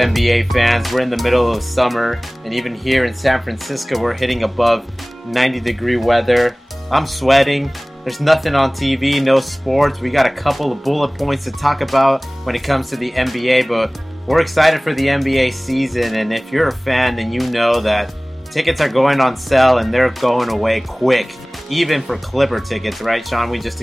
NBA fans? We're in the middle of summer, and even here in San Francisco, we're hitting above 90 degree weather. I'm sweating. There's nothing on TV, no sports. We got a couple of bullet points to talk about when it comes to the NBA, but we're excited for the NBA season. And if you're a fan, then you know that tickets are going on sale and they're going away quick, even for Clipper tickets, right, Sean? We just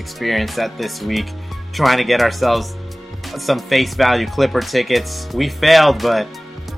experienced that this week, trying to get ourselves some face value Clipper tickets. We failed, but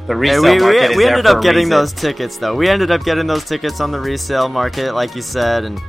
the resale hey, we, market we, we ended up getting those tickets though. We ended up getting those tickets on the resale market, like you said, and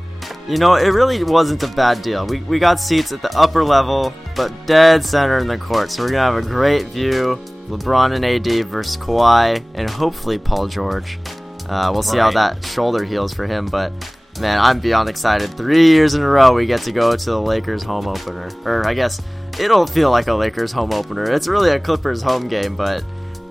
you know, it really wasn't a bad deal. We, we got seats at the upper level, but dead center in the court. So we're going to have a great view. LeBron and AD versus Kawhi, and hopefully Paul George. Uh, we'll see right. how that shoulder heals for him, but man, I'm beyond excited. Three years in a row, we get to go to the Lakers home opener. Or I guess it'll feel like a Lakers home opener. It's really a Clippers home game, but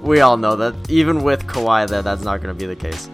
we all know that even with Kawhi there, that's not going to be the case.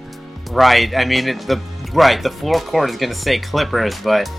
Right. I mean, it, the right, the floor court is going to say Clippers, but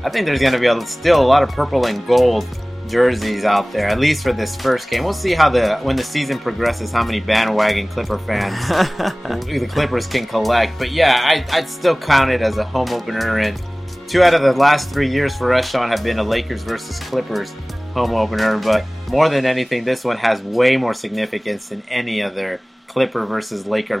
I think there's going to be a, still a lot of purple and gold jerseys out there, at least for this first game. We'll see how the when the season progresses, how many bandwagon Clipper fans the Clippers can collect. But yeah, I, I'd still count it as a home opener. And two out of the last three years for us, Sean, have been a Lakers versus Clippers home opener. But more than anything, this one has way more significance than any other Clipper versus Laker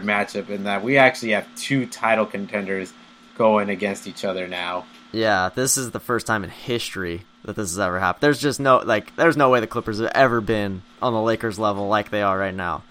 matchup in that we actually have two title contenders going against each other now. Yeah, this is the first time in history that this has ever happened. There's just no like there's no way the Clippers have ever been on the Lakers level like they are right now.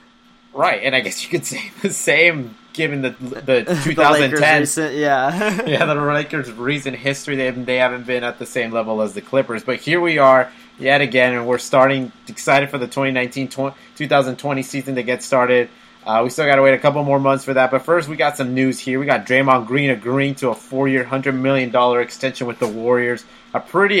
Right, and I guess you could say the same given the the 2010 the recent, yeah. yeah, the Lakers recent history they haven't, they haven't been at the same level as the Clippers, but here we are yet again and we're starting excited for the 2019 2020 season to get started. Uh, we still got to wait a couple more months for that. But first, we got some news here. We got Draymond Green agreeing to a four-year, hundred million dollar extension with the Warriors. A pretty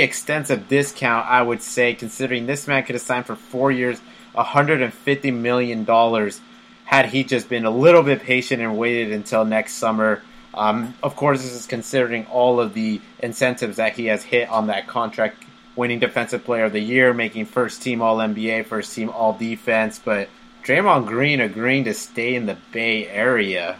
extensive discount, I would say, considering this man could have signed for four years, hundred and fifty million dollars, had he just been a little bit patient and waited until next summer. Um, of course, this is considering all of the incentives that he has hit on that contract, winning Defensive Player of the Year, making first team All NBA, first team All Defense, but Draymond Green agreeing to stay in the Bay Area.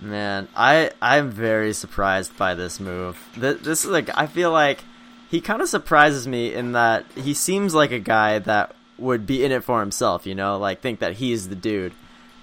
Man, I I'm very surprised by this move. This, is like I feel like he kind of surprises me in that he seems like a guy that would be in it for himself, you know, like think that he's the dude.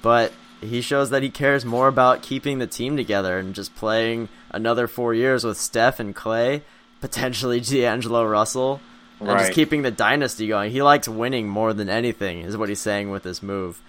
But he shows that he cares more about keeping the team together and just playing another 4 years with Steph and Clay, potentially D'Angelo Russell, and right. just keeping the dynasty going. He likes winning more than anything is what he's saying with this move.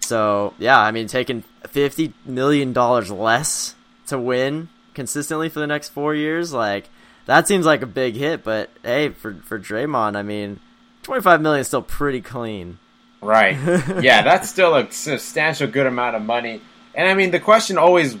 So yeah, I mean, taking fifty million dollars less to win consistently for the next four years, like that seems like a big hit. But hey, for for Draymond, I mean, twenty five million is still pretty clean. Right. yeah, that's still a substantial good amount of money. And I mean, the question always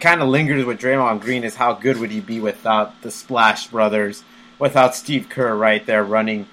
kind of lingers with Draymond Green is how good would he be without the Splash Brothers, without Steve Kerr right there running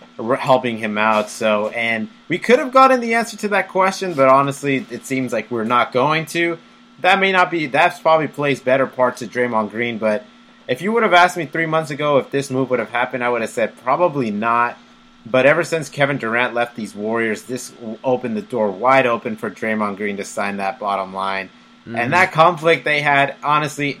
helping him out. So, and we could have gotten the answer to that question, but honestly, it seems like we're not going to. That may not be. That's probably plays better parts of Draymond Green. But if you would have asked me three months ago if this move would have happened, I would have said probably not. But ever since Kevin Durant left these Warriors, this opened the door wide open for Draymond Green to sign that bottom line. Mm-hmm. And that conflict they had, honestly,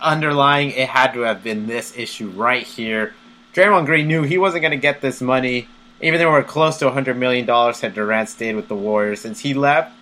underlying, it had to have been this issue right here Draymond Green knew he wasn't going to get this money, even though we're close to $100 million had Durant stayed with the Warriors. Since he left,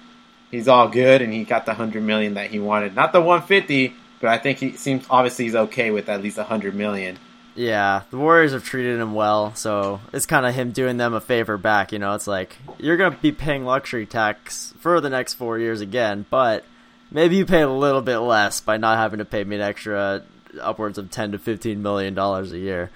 he's all good, and he got the 100 million that he wanted. Not the 150 but I think he seems obviously he's okay with at least 100 million. Yeah, the Warriors have treated him well, so it's kind of him doing them a favor back. You know, it's like you're gonna be paying luxury tax for the next four years again, but maybe you pay a little bit less by not having to pay me an extra upwards of ten to fifteen million dollars a year.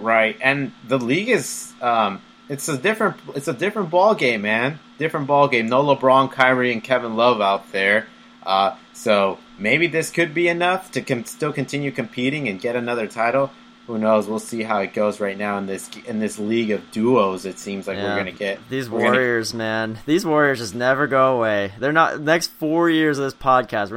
Right, and the league is um, it's a different it's a different ball game, man. Different ball game. No LeBron, Kyrie, and Kevin Love out there. Uh, so maybe this could be enough to com- still continue competing and get another title. Who knows? We'll see how it goes right now in this in this league of duos. It seems like yeah. we're gonna get these Warriors, gonna... man. These Warriors just never go away. They're not next four years of this podcast. We're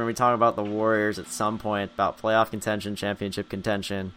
gonna be talking about the Warriors at some point about playoff contention, championship contention.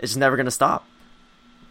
It's just never gonna stop.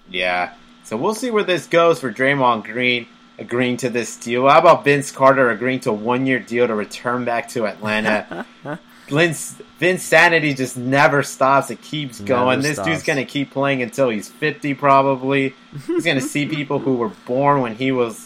Yeah. So we'll see where this goes for Draymond Green. agreeing to this deal. How about Vince Carter agreeing to a one year deal to return back to Atlanta? Vince, Vince Sanity just never stops. It keeps going. Never this stops. dude's going to keep playing until he's 50, probably. He's going to see people who were born when he was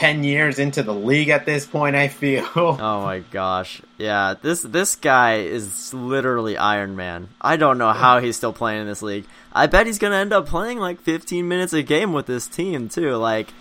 10 years into the league at this point, I feel. Oh my gosh. Yeah, this this guy is literally Iron Man. I don't know how he's still playing in this league. I bet he's going to end up playing like 15 minutes a game with this team too. Like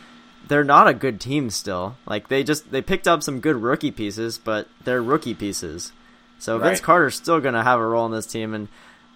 they're not a good team still. Like they just they picked up some good rookie pieces, but they're rookie pieces. So right. Vince Carter's still going to have a role in this team, and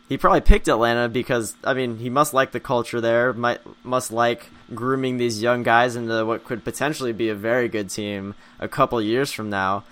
he probably picked Atlanta because I mean he must like the culture there, might must like grooming these young guys into what could potentially be a very good team a couple years from now.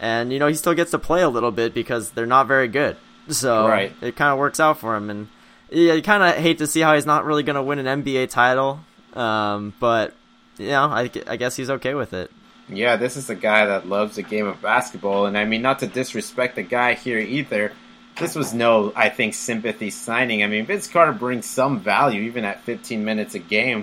And you know he still gets to play a little bit because they're not very good, so right. it kind of works out for him. And yeah, you kind of hate to see how he's not really going to win an NBA title, um, but you know I, I guess he's okay with it. Yeah, this is a guy that loves the game of basketball, and I mean, not to disrespect the guy here either. This was no, I think, sympathy signing. I mean, Vince Carter brings some value even at 15 minutes a game.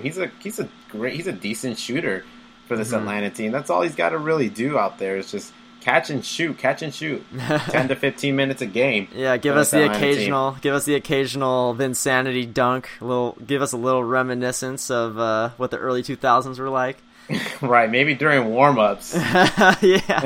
He's a he's a great he's a decent shooter for this mm-hmm. Atlanta team. That's all he's got to really do out there is just catch and shoot, catch and shoot, 10 to 15 minutes a game. Yeah, give us the occasional, team. give us the occasional Vinsanity dunk. A little, give us a little reminiscence of uh, what the early 2000s were like. right, maybe during warm-ups. yeah,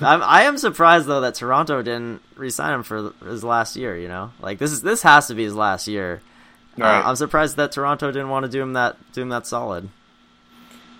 I'm, I am surprised though that Toronto didn't re-sign him for his last year. You know, like this is this has to be his last year. Uh, right. Uh, I'm surprised that Toronto didn't want to do him that do him that solid.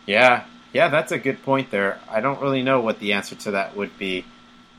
Yeah, yeah, that's a good point there. I don't really know what the answer to that would be,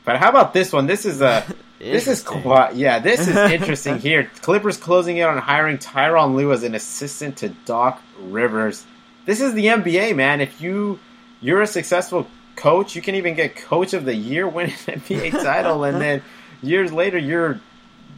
but how about this one? This is a this is quite yeah, this is interesting here. Clippers closing in on hiring Tyronn Lue as an assistant to Doc Rivers this is the NBA, man. If you you're a successful coach, you can even get coach of the year, win an NBA title, and then years later you're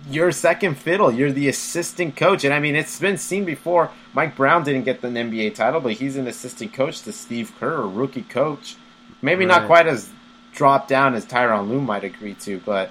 you're second fiddle. You're the assistant coach, and I mean it's been seen before. Mike Brown didn't get the NBA title, but he's an assistant coach to Steve Kerr, a rookie coach. Maybe right. not quite as dropped down as Tyronn Lue might agree to, but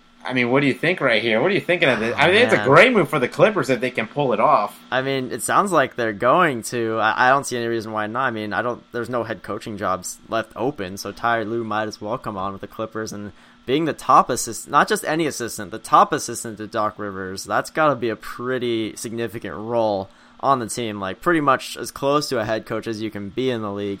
I mean, what do you think right here? What are you thinking of this? I mean, Man. it's a great move for the Clippers if they can pull it off. I mean, it sounds like they're going to. I, I don't see any reason why not. I mean, I don't. There's no head coaching jobs left open, so Ty Lue might as well come on with the Clippers and being the top assistant, not just any assistant, the top assistant to Doc Rivers. That's got to be a pretty significant role on the team. Like pretty much as close to a head coach as you can be in the league.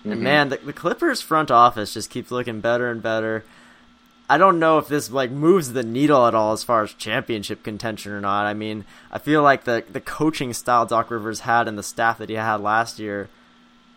Mm-hmm. And man, the, the Clippers front office just keeps looking better and better. I don't know if this like moves the needle at all as far as championship contention or not. I mean, I feel like the the coaching style Doc Rivers had and the staff that he had last year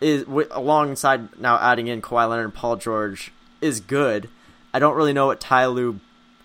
is alongside now adding in Kawhi Leonard and Paul George is good. I don't really know what Ty Lue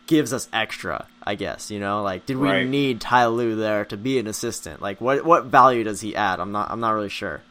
gives us extra. I guess you know, like, did we right. need Ty Lue there to be an assistant? Like, what what value does he add? I'm not I'm not really sure.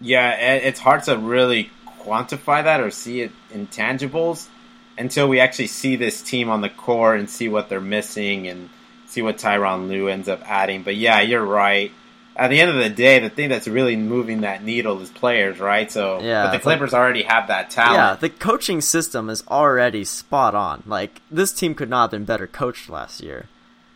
Yeah, it's hard to really quantify that or see it in tangibles until we actually see this team on the court and see what they're missing and see what Tyronn Lue ends up adding. But yeah, you're right. At the end of the day, the thing that's really moving that needle is players, right? So, yeah, but the Clippers like, already have that talent. Yeah, the coaching system is already spot on. Like this team could not have been better coached last year.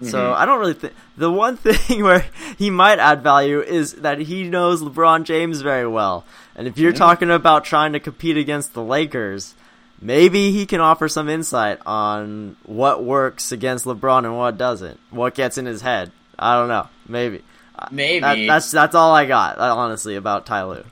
Mm-hmm. So I don't really think the one thing where he might add value is that he knows LeBron James very well. And if you're mm-hmm. talking about trying to compete against the Lakers, maybe he can offer some insight on what works against LeBron and what doesn't. What gets in his head. I don't know. Maybe. Maybe that, that's that's all I got uh, honestly about Ty Lue.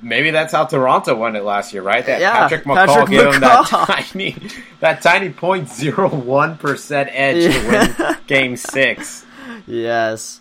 Maybe that's how Toronto won it last year, right? That yeah, Patrick McCaw Patrick gave McCaw. him that tiny, that tiny point zero one percent edge yeah. to win Game Six. Yes,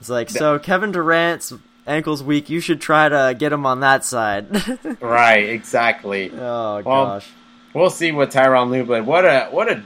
it's like so. Kevin Durant's ankle's weak, you should try to get him on that side. right, exactly. Oh well, gosh. We'll see what Tyronn Lue, but what a what a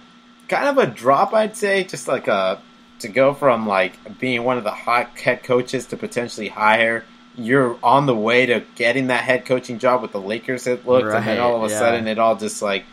kind of a drop, I'd say. Just like a to go from like being one of the hot head coaches to potentially hire. You're on the way to getting that head coaching job with the Lakers. It looked, right, and then all of a yeah. sudden it all just like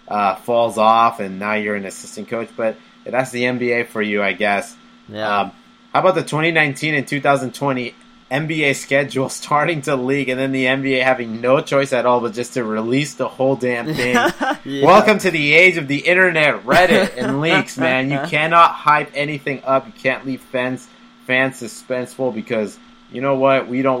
uh, falls off, and now you're an assistant coach. But that's the NBA for you, I guess. Yeah. Um, how about the 2019 and 2020 NBA schedule starting to leak, and then the NBA having no choice at all but just to release the whole damn thing. yeah. Welcome to the age of the internet, Reddit, and leaks, man. You cannot hype anything up. You can't leave fans fans suspenseful because you know what? We don't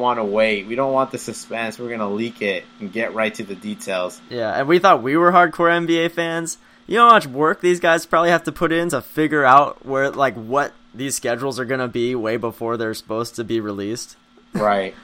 want to wait. We don't want the suspense. We're gonna leak it and get right to the details. Yeah, and we thought we were hardcore NBA fans. You know how much work these guys probably have to put in to figure out where, like, what these schedules are gonna be way before they're supposed to be released. Right.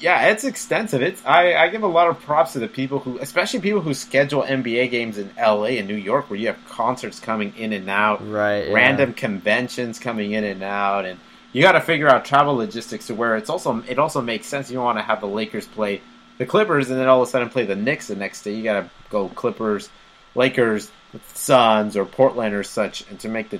yeah, it's extensive. It's I, I give a lot of props to the people who, especially people who schedule NBA games in LA and New York, where you have concerts coming in and out, Right. yeah. random conventions coming in and out, and you got to figure out travel logistics to where it's also it also makes sense. You want to have the Lakers play the Clippers and then all of a sudden play the Knicks the next day. You got to go Clippers, Lakers, Suns, or Portland or such, and to make the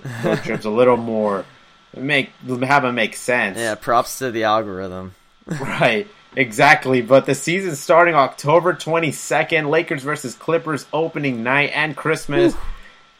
trips a little more make have them make sense. Yeah, props to the algorithm. Right, exactly. But the season starting October 22nd. Lakers versus Clippers opening night and Christmas.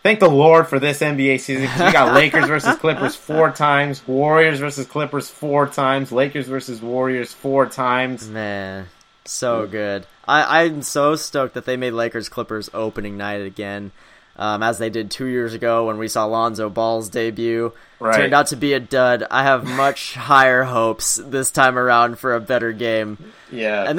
Thank the Lord for this NBA season 'cause we got Lakers versus Clippers four times, Warriors versus Clippers four times, Lakers versus Warriors four times. Man, so mm. good. I, I'm so stoked that they made Lakers Clippers opening night again, um, as they did two years ago when we saw Lonzo Ball's debut. Right. Turned out to be a dud. I have much higher hopes this time around for a better game. Yeah. And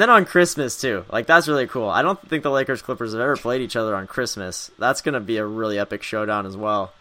then on Christmas too. Like that's really cool. I don't think the Lakers Clippers have ever played each other on Christmas. That's gonna be a really epic showdown as well.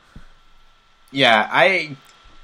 yeah, I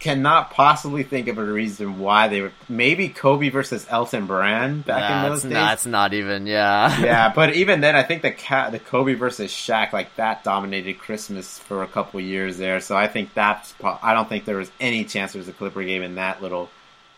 cannot possibly think of a reason why they would. Maybe Kobe versus Elton Brand back in That's, those days. that's not even yeah. yeah, but even then, I think the cat, the Kobe versus Shaq, like that dominated Christmas for a couple years there. So I think that's. po- I don't think there was any chance there was a Clipper game in that little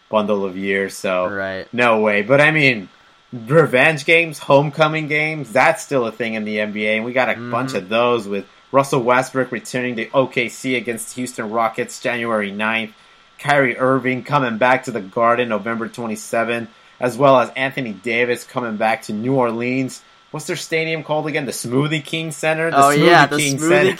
bundle of years. So Right. no way. But I mean, revenge games, homecoming games, that's still a thing in the NBA, and we got a bunch mm-hmm. of those with Russell Westbrook returning to OKC against Houston Rockets January 9th, Kyrie Irving coming back to the Garden November 27th, as well as Anthony Davis coming back to New Orleans. What's their stadium called again? The Smoothie King Center. The oh yeah, the King Smoothie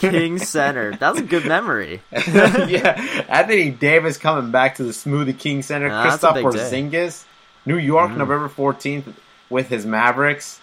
Center. King Center. That's a good memory. yeah, Anthony Davis coming back to the Smoothie King Center. Yeah, that's a Kristaps big day. Mm. Porzingis, New York, November fourteenth, with his Mavericks.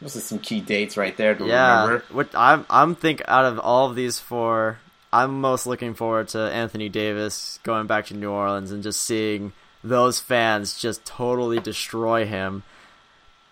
Those are some key dates right there to Yeah, remember. what I'm I'm think out of all of these four, I'm most looking forward to Anthony Davis going back to New Orleans and just seeing those fans just totally destroy him.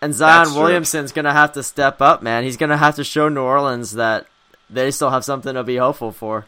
And Zion That's true. Williamson's gonna have to step up, man. He's gonna have to show New Orleans that they still have something to be hopeful for.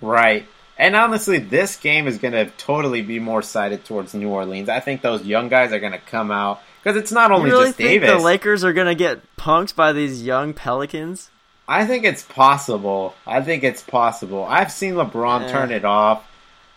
Right. And honestly, this game is going to totally be more sided towards New Orleans. I think those young guys are going to come out because it's not only You really just think Davis. the Lakers are gonna get punked by these young Pelicans? I think it's possible. I think it's possible. I've seen LeBron Eh. turn it off,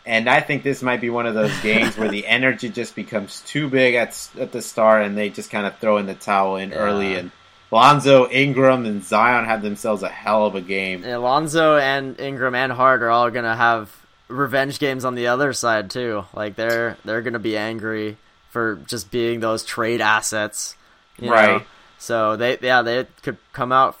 and I think this might be one of those games where the energy just becomes too big at at the start, and they just kind of throw in the towel in early. And Lonzo, Ingram, and Zion have themselves a hell of a game. Alonzo and Ingram and Hart are all gonna have revenge games on the other side too. Like they're they're gonna be angry for just being those trade assets, you Right. Know? So they yeah they could come out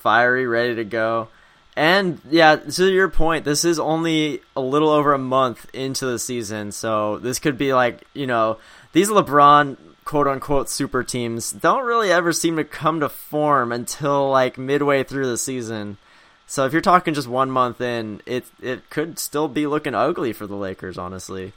fiery, ready to go. And yeah, to your point, this is only a little over a month into the season, so this could be like you know these LeBron quote unquote super teams don't really ever seem to come to form until like midway through the season. So if you're talking just one month in, it it could still be looking ugly for the Lakers, honestly.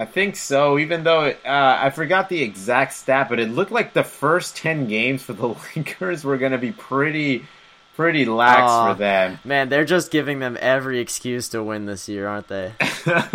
I think so. Even though uh, I forgot the exact stat, but it looked like the first ten games for the Lakers were going to be pretty, pretty lax Aw. for them. Man, they're just giving them every excuse to win this year, aren't they?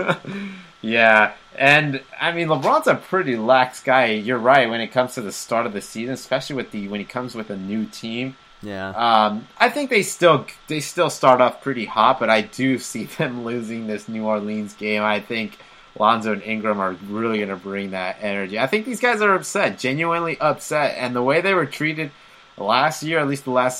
yeah, and I mean LeBron's a pretty lax guy. You're right when it comes to the start of the season, especially with the when he comes with a new team. Yeah. Um, I think they still they still start off pretty hot, but I do see them losing this New Orleans game. I think Lonzo and Ingram are really going to bring that energy. I think these guys are upset, genuinely upset, and the way they were treated last year, at least the last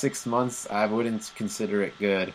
six months, I wouldn't consider it good.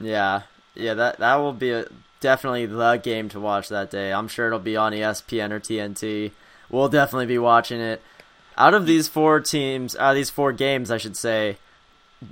Yeah, yeah, that that will be a, definitely the game to watch that day. I'm sure it'll be on ESPN or TNT. We'll definitely be watching it. Out of these four teams, out of these four games, I should say,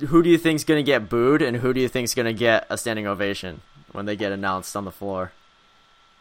who do you think's going to get booed, and who do you think's going to get a standing ovation when they get announced on the floor?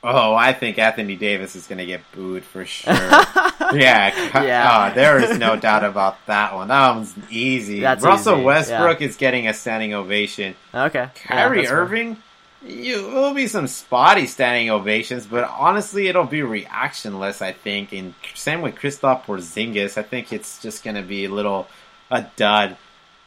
Oh, I think Anthony Davis is going to get booed for sure. yeah, Yeah. oh, there is no doubt about that one. That one's easy. That's Russell easy, Westbrook is getting a standing ovation. Okay, Yeah, Kyrie fair. Irving, You, it'll be some spotty standing ovations, but honestly, it'll be reactionless. I think, and same with Kristaps Porzingis. I think it's just gonna be a little a dud,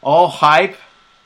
all hype,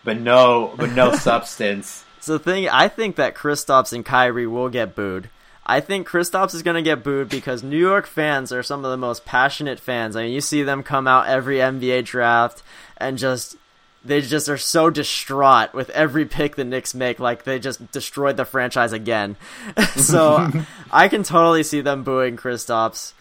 but no, but no substance. So the thing, I think that Kristaps and Kyrie will get booed. I think Kristaps is going to get booed because New York fans are some of the most passionate fans. I mean, you see them come out every NBA draft and just they just are so distraught with every pick the Knicks make, like they just destroyed the franchise again. so I can totally see them booing Kristaps.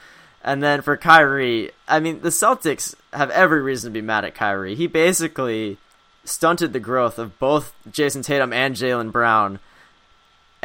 And then for Kyrie, I mean, the Celtics have every reason to be mad at Kyrie. He basically stunted the growth of both Jayson Tatum and Jaylen Brown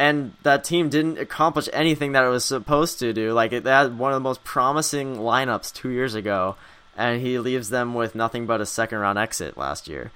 and that team didn't accomplish anything that it was supposed to do. Like it had one of the most promising lineups two years ago, and he leaves them with nothing but a second round exit last year.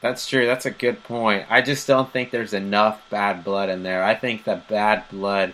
That's true. That's a good point. I just don't think there's enough bad blood in there. I think the bad blood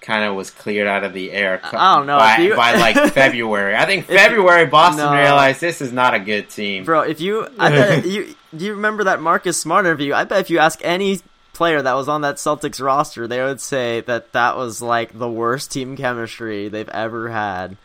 kind of was cleared out of the air. I don't know by, you... by like February. I think February Boston no. realized this is not a good team, bro. If you, I bet you, do you remember that Marcus Smart interview? I bet if you ask any player that was on that Celtics roster, they would say that that was like the worst team chemistry they've ever had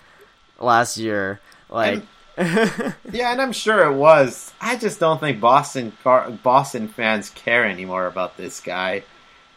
last year. Like, and, yeah, and I'm sure it was. I just don't think Boston Boston fans care anymore about this guy.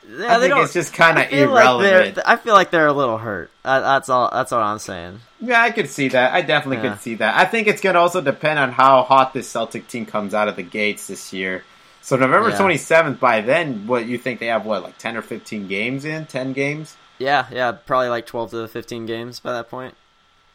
Yeah, I think it's just kind of irrelevant. Like I feel like they're a little hurt. that's all. That's what I'm saying. Yeah, I could see that. I definitely yeah. could see that. I think it's going to also depend on how hot this Celtic team comes out of the gates this year. So November twenty yeah. seventh. By then, what you think they have? What like ten or fifteen games in? Ten games? Yeah, yeah, probably like twelve to fifteen games by that point.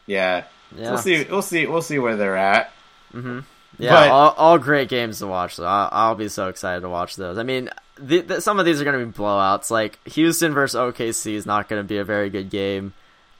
Yeah, yeah. So we'll see. We'll see. We'll see where they're at. Mm-hmm. Yeah, but, all, all great games to watch. So I'll, I'll, be so excited to watch those. I mean, the, the, some of these are going to be blowouts. Like Houston versus OKC is not going to be a very good game.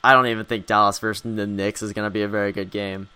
I don't even think Dallas versus the Knicks is going to be a very good game.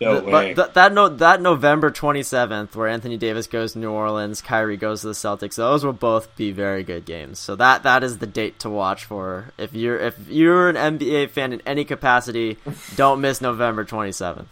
No the, way. But th- that no, that November twenty seventh, where Anthony Davis goes to New Orleans, Kyrie goes to the Celtics. Those will both be very good games. So that that is the date to watch for. If you're if you're an NBA fan in any capacity, don't miss November twenty seventh.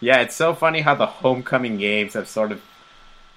Yeah, it's so funny how the homecoming games have sort of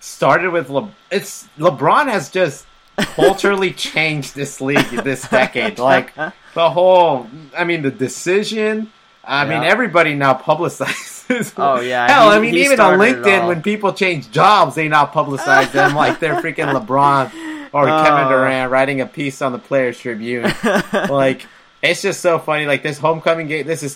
started with Le- it's LeBron has just culturally changed this league this decade. Like the whole, I mean, the decision. I yeah. mean, everybody now publicizes Oh yeah. Hell, he, I mean, even on LinkedIn, when people change jobs, they not publicize them like they're freaking LeBron or uh, Kevin Durant writing a piece on the Players Tribune. like, it's just so funny. Like this homecoming game, this is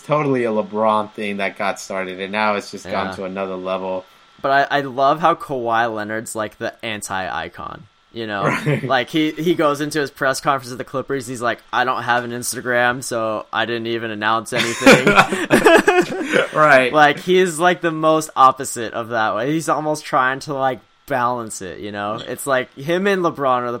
totally a LeBron thing that got started, and now it's just gone to another level. But I, I love how Kawhi Leonard's like the anti-icon. You know, right. like he he goes into his press conference at the Clippers. He's like, I don't have an Instagram, so I didn't even announce anything. right. Like he's like the most opposite of that way. He's almost trying to like balance it. You know, it's like him and LeBron are the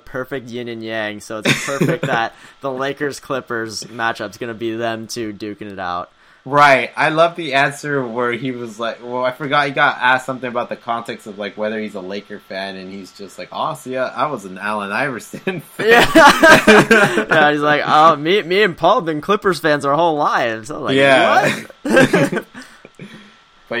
perfect yin and yang. So it's perfect that the Lakers Clippers matchup's gonna be them two duking it out. Right. I love the answer where he was like, well, I forgot he got asked something about the context of like whether he's a Laker fan, and he's just like, oh, see, I was an Allen Iverson fan. Yeah. yeah, he's like, oh, me, me and Paul have been Clippers fans our whole lives. Like, yeah. but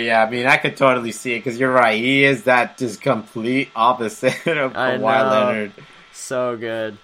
yeah, I mean, I could totally see it because you're right. He is that just complete opposite of Kawhi Leonard. So good.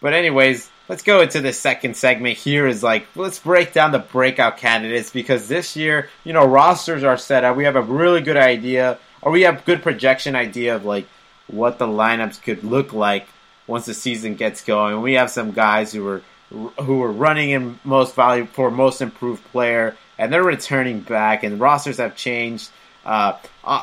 But anyways, let's go into the second segment here is like let's break down the breakout candidates because this year you know rosters are set up. We have a really good idea or we have good projection idea of like what the lineups could look like once the season gets going. We have some guys who are who are running in most value for most improved player and they're returning back and rosters have changed. Uh, uh,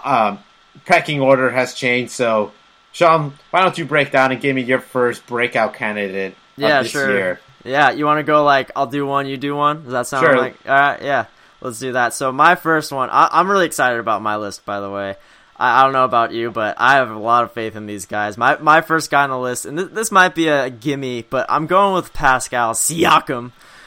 uh, pecking order has changed. So Sean, why don't you break down and give me your first breakout candidate yeah, sure. Year. Yeah, you want to go like I'll do one, you do one. Does that sound sure. like? All right, yeah, let's do that. So my first one, I, am really excited about my list. By the way, I, I, don't know about you, but I have a lot of faith in these guys. My my first guy on the list, and th- this might be a gimme, but I'm going with Pascal Siakam.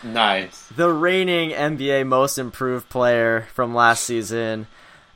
Nice. The reigning NBA Most Improved Player from last season,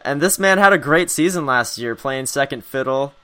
and this man had a great season last year, playing second fiddle,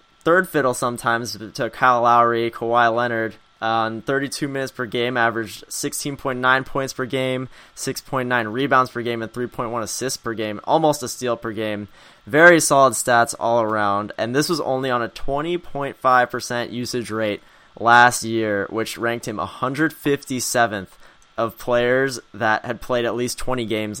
third fiddle sometimes to Kyle Lowry, Kawhi Leonard on 32 minutes per game, averaged 16.9 points per game, 6.9 rebounds per game, and 3.1 assists per game, almost a steal per game. Very solid stats all around, and this was only on a 20.5% usage rate last year, which ranked him 157th of players that had played at least 20 games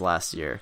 last year.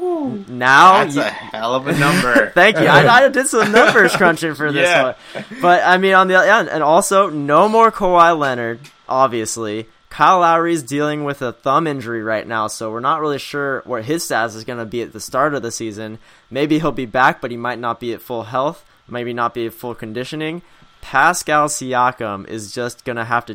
Now That's you, a hell of a number. thank you. I, I, did some numbers crunching for this yeah. one, but I mean on the end, and also no more Kawhi Leonard. Obviously, Kyle Lowry's dealing with a thumb injury right now, so we're not really sure what his status is going to be at the start of the season. Maybe he'll be back, but he might not be at full health. Maybe not be at full conditioning. Pascal Siakam is just going to have to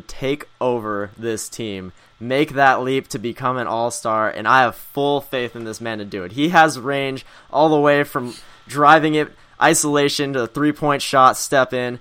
take over this team make that leap to become an all star, and I have full faith in this man to do it. He has range all the way from driving it isolation to three point shot, step in,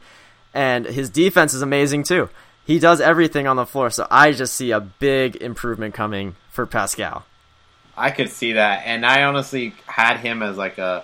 and his defense is amazing too. He does everything on the floor, so I just see a big improvement coming for Pascal. I could see that, and I honestly had him as like a,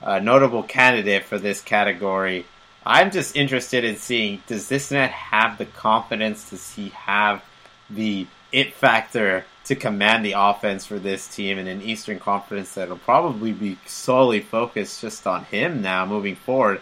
a notable candidate for this category. I'm just interested in seeing does this man have the confidence? Does he have the it factor to command the offense for this team in an Eastern Conference that'll probably be solely focused just on him now moving forward.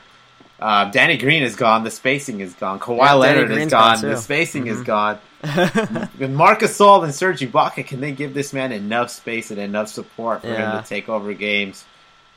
Uh, Danny Green is gone. The spacing is gone. Kawhi yeah, Leonard is gone. gone the spacing mm-hmm. is gone. and Marcus Gasol and Serge Ibaka, can they give this man enough space and enough support for yeah. him to take over games?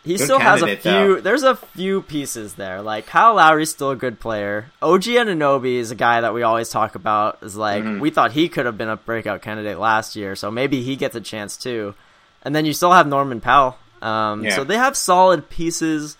He good still has a few. Though. There's a few pieces there. Like Kyle Lowry's still a good player. OG Anunoby is a guy that we always talk about. Is like mm-hmm. we thought he could have been a breakout candidate last year, so maybe he gets a chance too. And then you still have Norman Powell. Um, yeah. So they have solid pieces.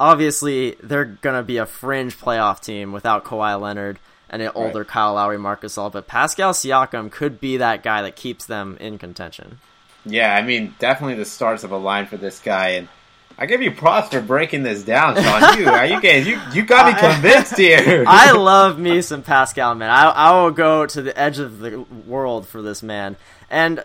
Obviously, they're gonna be a fringe playoff team without Kawhi Leonard and an older right. Kyle Lowry, Marc All. But Pascal Siakam could be that guy that keeps them in contention. Yeah, I mean, definitely the stars of a line for this guy, and I give you props for breaking this down, Sean. You, you guys, you, you got me convinced here. I love me some Pascal, man. I, I will go to the edge of the world for this man. And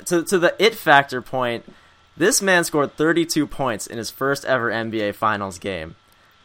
to to the it factor point, this man scored 32 points in his first ever NBA Finals game.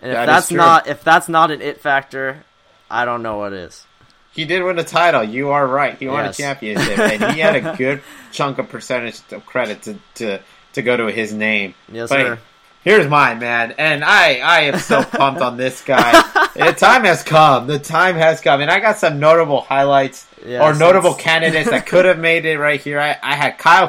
And if that that's not if that's not an it factor, I don't know what is. He did win a title. You are right. He won yes. a championship, and he had a good chunk of percentage of credit to to, to go to his name. Yes, but sir. Here's mine, man, and I I am so pumped on this guy. the time has come. The time has come, and I got some notable highlights yes, or notable candidates that could have made it right here. I, I had Kyle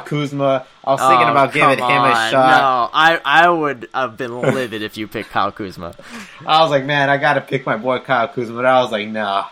Kuzma. I was thinking oh, about giving him a shot. No, I I would have been livid if you picked Kyle Kuzma. I was like, man, I got to pick my boy Kyle Kuzma, but I was like, no.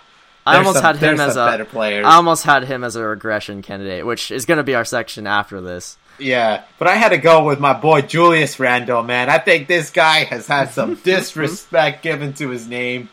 I almost some, had him as a. I almost had him as a regression candidate, which is going to be our section after this. Yeah, but I had to go with my boy Julius Randle, man. I think this guy has had some disrespect given to his name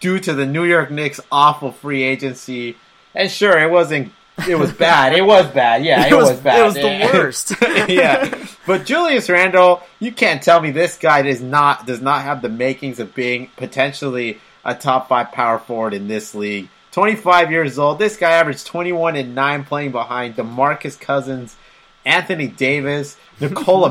due to the New York Knicks' awful free agency. And sure, it wasn't. It was bad. It was bad. Yeah, it, it was, was, bad. It was the worst. yeah, but Julius Randle, you can't tell me this guy does not does not have the makings of being potentially a top five power forward in this league. Twenty five years old. This guy averaged twenty one and nine playing behind DeMarcus Cousins Anthony Davis, Nikola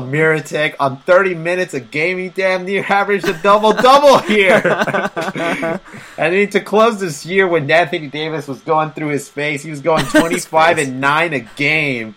Mirotic on 30 minutes a game. He damn near averaged a double double here. I mean, to close this year when Anthony Davis was going through his phase, he was going 25 and 9 a game.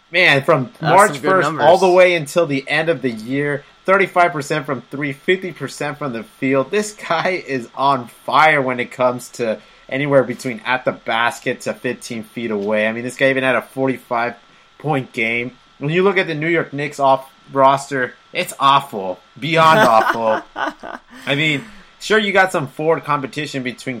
Man, from That's March 1st all the way until the end of the year, 35% from three, 50% from the field. This guy is on fire when it comes to anywhere between at the basket to 15 feet away. I mean, this guy even had a 45 point game. When you look at the New York Knicks off roster, it's awful, beyond awful. I mean, sure you got some forward competition between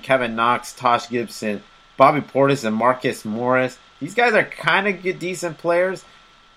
Kevin Knox, Taj Gibson, Bobby Portis, and Marcus Morris. These guys are kind of decent players,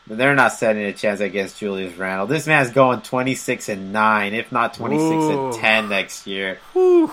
but they're not setting a chance against Julius Randle. This man's going twenty six and nine, if not twenty six and ten next year. Whew.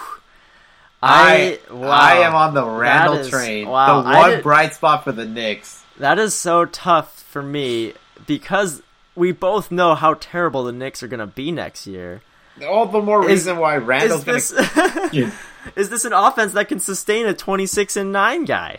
I I, wow. I am on the Randle is, train. Wow. The one bright spot for the Knicks. That is so tough for me because we both know how terrible the Knicks are going to be next year. All the more reason is, why Randle's going to. Is this an offense that can sustain a 26 and 9 guy?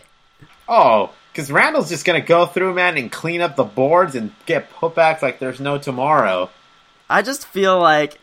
Oh, because Randle's just going to go through, man, and clean up the boards and get putbacks like there's no tomorrow. I just feel like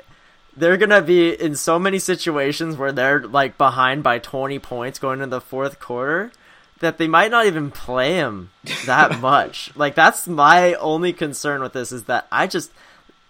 they're gonna be in so many situations where they're like behind by 20 points going into the fourth quarter that they might not even play him that much. like that's my only concern with this is that I just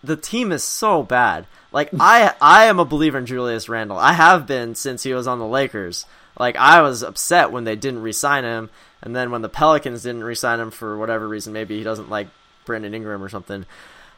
the team is so bad. Like I I am a believer in Julius Randle. I have been since he was on the Lakers. Like I was upset when they didn't re-sign him, and then when the Pelicans didn't re-sign him for whatever reason, maybe he doesn't like Brandon Ingram or something.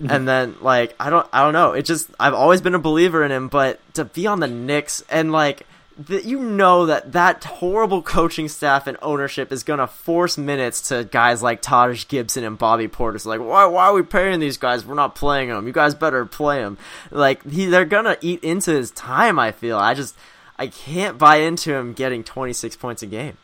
Mm-hmm. and then like I don't I don't know. It just I've always been a believer in him, but to be on the Knicks and like that you know that that horrible coaching staff and ownership is gonna force minutes to guys like Taj Gibson and Bobby Portis. Like, why why are we paying these guys? We're not playing them. You guys better play them. Like he, they're gonna eat into his time. I feel. I just I can't buy into him getting 26 points a game.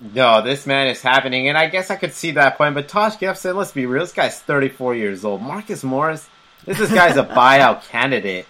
No, this man is happening, and I guess I could see that point. But Taj Gibson, let's be real, this guy's 34 years old. Marcus Morris, this is guy's a buyout candidate.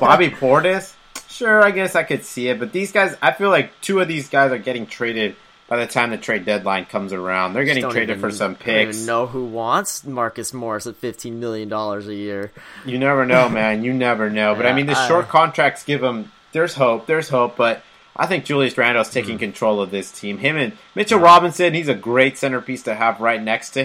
Bobby Portis Sure, I guess I could see it, but these guys, I feel like two of these guys are getting traded by the time the trade deadline comes around. They're getting traded even, for some picks. Don't know who wants Marcus Morris at fifteen million dollars a year. You never know, man. You never know. But yeah, I mean, the I, short contracts give them. There's hope. There's hope, but. I think Julius Randle's taking mm-hmm. control of this team. Him and Mitchell Robinson, he's a great centerpiece to have right next to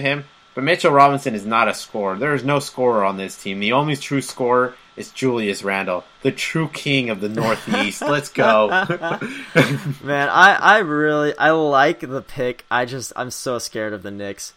him. But Mitchell Robinson is not a scorer. There is no scorer on this team. The only true scorer is Julius Randle, the true king of the Northeast. Let's go. Man, I, I really I like the pick. I just I'm so scared of the Knicks.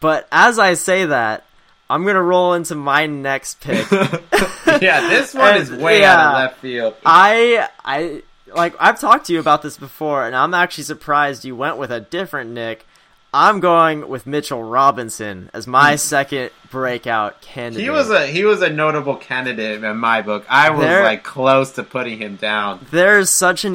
But as I say that, I'm gonna roll into my next pick. yeah, this one and, is way yeah, out of left field. I I like I've talked to you about this before, and I'm actually surprised you went with a different Knick. I'm going with Mitchell Robinson as my hmm. second breakout candidate. He was a he was a notable candidate in my book. I was there, like close to putting him down. There's such an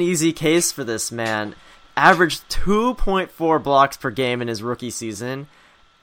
easy case for this man. Averaged 2.4 blocks per game in his rookie season,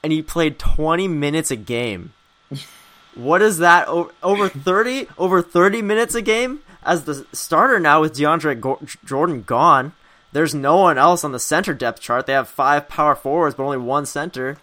and he played 20 minutes a game. what is that? Over 30 over 30 minutes a game as the starter now with DeAndre Jordan gone. There's no one else on the center depth chart. They have five power forwards, but only one center.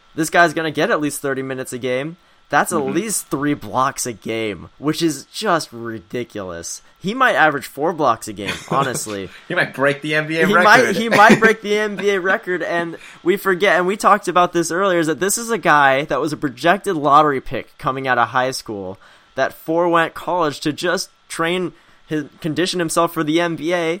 This guy's going to get at least 30 minutes a game. That's mm-hmm. at least three blocks a game, which is just ridiculous. He might average four blocks a game, honestly. he might break the NBA he record. Might, he might break the NBA record, and we forget, and we talked about this earlier, is that this is a guy that was a projected lottery pick coming out of high school that forewent college to just train, his, condition himself for the NBA,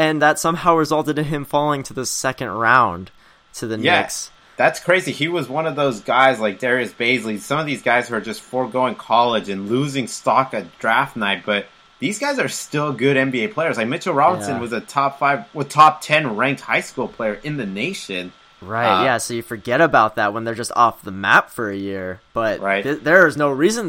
and that somehow resulted in him falling to the second round to the yeah, Knicks. That's crazy. He was one of those guys like Darius Bazley. Some of these guys who are just foregoing college and losing stock at draft night, but these guys are still good NBA players. Like Mitchell Robinson yeah. was a top five, well, top ten ranked high school player in the nation. Right. Uh, yeah. So you forget about that when they're just off the map for a year. But right. th- there is no reason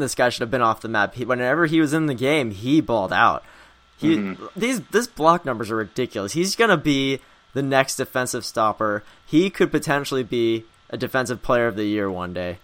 this guy should have been off the map. He, whenever he was in the game, he balled out. He mm-hmm. these this block numbers are ridiculous. He's gonna be the next defensive stopper. He could potentially be a defensive player of the year one day.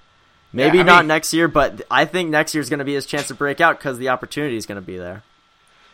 Maybe yeah, not mean, next year, but I think next year is going to be his chance to break out because the opportunity is going to be there.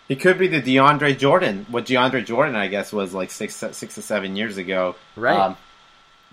He could be the DeAndre Jordan, what DeAndre Jordan, I guess, was like six, six to seven years ago. Right. Um,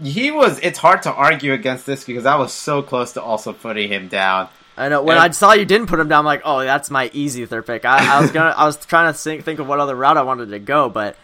he was. It's hard to argue against this because I was so close to also putting him down. I know. When and, I saw you didn't put him down, I'm like, oh, that's my easy third pick. I, I was gonna, I was trying to think, think of what other route I wanted to go, but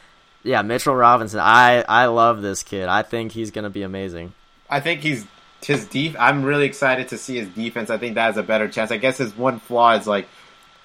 yeah, Mitchell Robinson. I, I love this kid. I think he's gonna be amazing. I think he's his deep. I'm really excited to see his defense. I think that has a better chance. I guess his one flaw is like,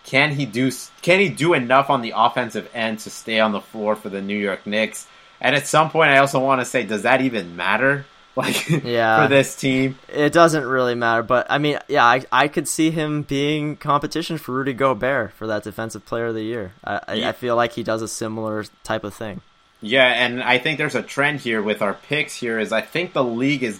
can he do, can he do enough on the offensive end to stay on the floor for the New York Knicks? And at some point, I also want to say, does that even matter? like yeah. for this team. It doesn't really matter, but I mean, yeah, I, I could see him being competition for Rudy Gobert for that Defensive Player of the Year. I, yeah. I feel like he does a similar type of thing. Yeah, and I think there's a trend here with our picks here is I think the league is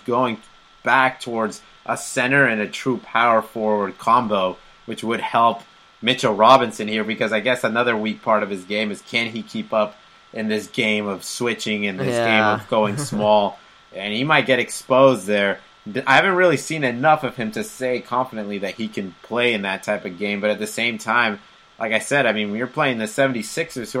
going back towards a center and a true power forward combo, which would help Mitchell Robinson here because I guess another weak part of his game is can he keep up in this game of switching in this yeah. game of going small and he might get exposed there. I haven't really seen enough of him to say confidently that he can play in that type of game, but at the same time, like I said, I mean, when you're playing the 76ers who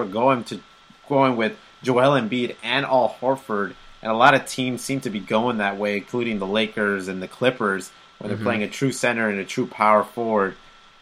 are going to going with Joel Embiid and Al Horford, and a lot of teams seem to be going that way, including the Lakers and the Clippers, when they're mm-hmm. playing a true center and a true power forward.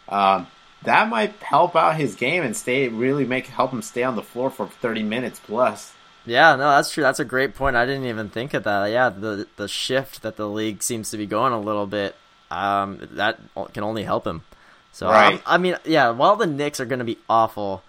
Um, that might help out his game and stay really make help him stay on the floor for 30 minutes plus. Yeah, no, that's true. That's a great point. I didn't even think of that. Yeah, the the shift that the league seems to be going a little bit, um, that can only help him. So right. I mean, yeah, while the Knicks are going to be awful,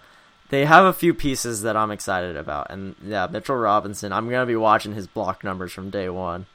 they have a few pieces that I'm excited about, and yeah, Mitchell Robinson. I'm going to be watching his block numbers from day one.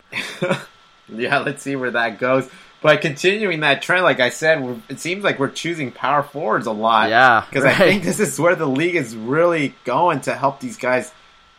yeah, let's see where that goes. But continuing that trend, like I said, it seems like we're choosing power forwards a lot. Yeah, because right. I think this is where the league is really going to help these guys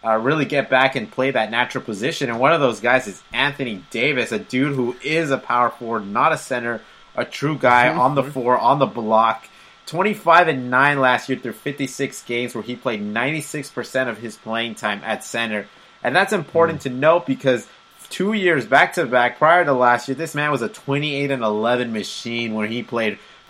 uh, really get back and play that natural position. And one of those guys is Anthony Davis, a dude who is a power forward, not a center, a true guy on the floor, on the block. 25 and 9 last year through 56 games where he played 96% of his playing time at center. And that's important mm. to note because two years back to back prior to last year, this man was a 28 and 11 machine where he played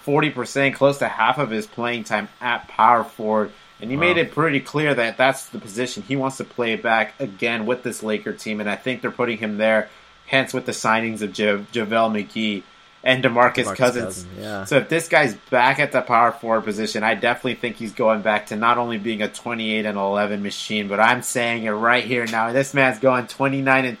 40%, close to half of his playing time at power forward. And he wow. made it pretty clear that that's the position he wants to play back again with this Laker team. And I think they're putting him there, hence with the signings of ja- JaVale McGee and DeMarcus, DeMarcus Cousins. Cousin, yeah. So if this guy's back at the power forward position, I definitely think he's going back to not only being a 28 and 11 machine, but I'm saying it right here now. This man's going 29 and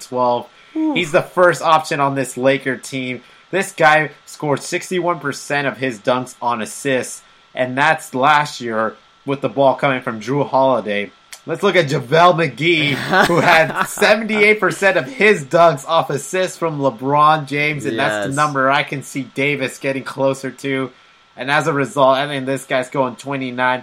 12. Ooh. He's the first option on this Laker team. This guy scored 61% of his dunks on assists, and that's last year with the ball coming from Jrue Holiday. Let's look at JaVale McGee, who had 78% of his dunks off assists from LeBron James, and yes. that's the number I can see Davis getting closer to. And as a result, I mean, this guy's going 29,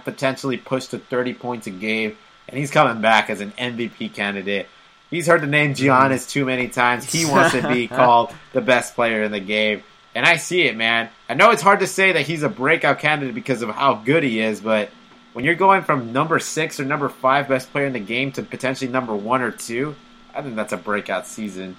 potentially pushed to 30 points a game, and he's coming back as an MVP candidate. He's heard the name mm. Giannis too many times. He wants to be called the best player in the game. And I see it, man. I know it's hard to say that he's a breakout candidate because of how good he is, but when you're going from number six or number five best player in the game to potentially number one or two, I think that's a breakout season.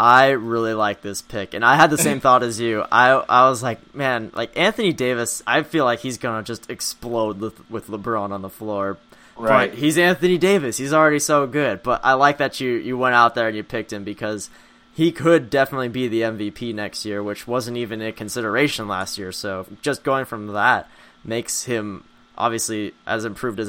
I really like this pick, and I had the same thought as you. I I was like, man, like Anthony Davis, I feel like he's gonna just explode with, with LeBron on the floor. Right. But he's Anthony Davis. He's already so good. But I like that you you went out there and you picked him because he could definitely be the MVP next year, which wasn't even a consideration last year. So just going from that makes him obviously as improved as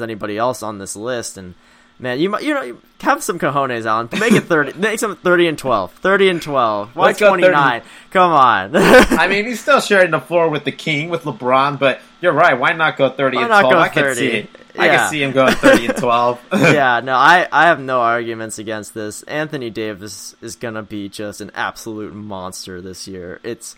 anybody else on this list. And man, you you know have some cojones, Alan. Make it thirty. make some thirty and twelve. Thirty and twelve. Why twenty nine? Come on. I mean, he's still sharing the floor with the king with LeBron, but you're right. Why not go thirty Why and twelve? I can see it. Yeah. I can see him going thirty and twelve. yeah, no, I, I have no arguments against this. Anthony Davis is gonna be just an absolute monster this year. It's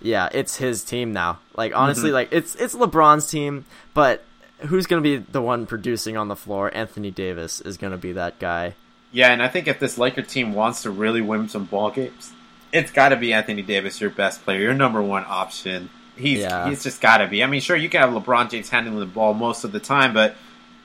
yeah, it's his team now. Like honestly, mm-hmm. like it's it's LeBron's team, but who's going to be the one producing on the floor? Anthony Davis is going to be that guy. Yeah, and I think if this Laker team wants to really win some ball games, it's got to be Anthony Davis, your best player, your number one option. He's yeah. he's just got to be. I mean, sure, you can have LeBron James handling the ball most of the time, but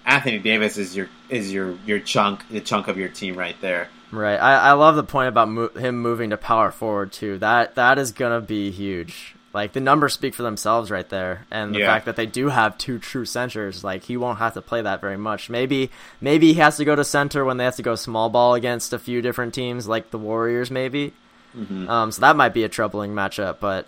Anthony Davis is your is your your chunk, the chunk of your team right there. Right. I, I love the point about mo- him moving to power forward too. That that is gonna be huge. Like the numbers speak for themselves right there, and the yeah. fact that they do have two true centers, like he won't have to play that very much. Maybe maybe he has to go to center when they have to go small ball against a few different teams, like the Warriors, maybe. Mm-hmm. Um, so that might be a troubling matchup. But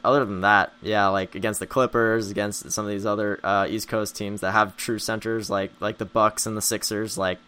other than that, yeah, like against the Clippers, against some of these other uh, East Coast teams that have true centers, like like the Bucks and the Sixers, like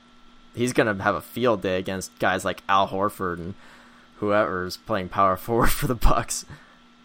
he's gonna have a field day against guys like Al Horford and whoever's playing power forward for the Bucks.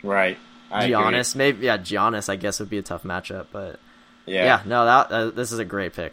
Right. I Giannis, agree. maybe yeah, Giannis. I guess would be a tough matchup, but yeah, yeah no, that uh, this is a great pick.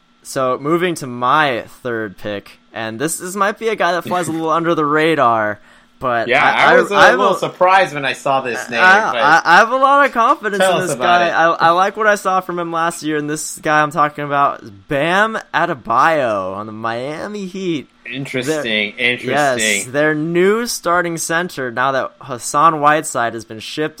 So moving to my third pick, and this this might be a guy that flies a little under the radar, but yeah, I, I was a I, little surprised when I saw this uh, name. I, I have a lot of confidence in this guy. I, like what I saw from him last year, and this guy I'm talking about is Bam Adebayo on the Miami Heat. Interesting, interesting. Yes, their new starting center now that Hassan Whiteside has been shipped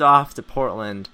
off to Portland.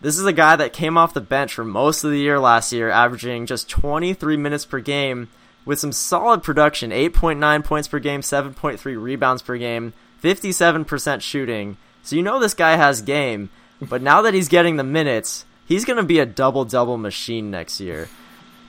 This is a guy that came off the bench for most of the year last year, averaging just 23 minutes per game with some solid production 8.9 points per game, 7.3 rebounds per game, 57% shooting. So you know this guy has game, but now that he's getting the minutes, he's going to be a double double machine next year.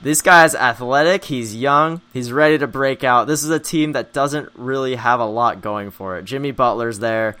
This guy's athletic, he's young, he's ready to break out. This is a team that doesn't really have a lot going for it. Jimmy Butler's there.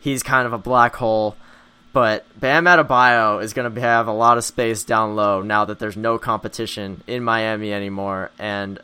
He's kind of a black hole. But Bam Adebayo is going to have a lot of space down low now that there's no competition in Miami anymore, and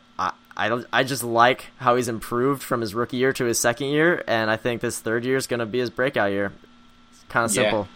I, I, I just like how he's improved from his rookie year to his second year, and I think this third year is going to be his breakout year. It's kind of simple.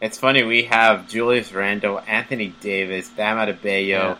Yeah. It's funny we have Julius Randle, Anthony Davis, Bam Adebayo,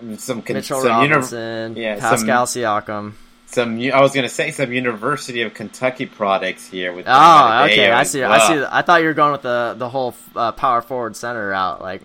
yeah. some Mitchell some Robinson, uni- yeah, Pascal some, Siakam some. I was gonna say some University of Kentucky products here with. Oh, okay. I see. Well. I see. I thought you were going with the the whole uh, power forward center route. Like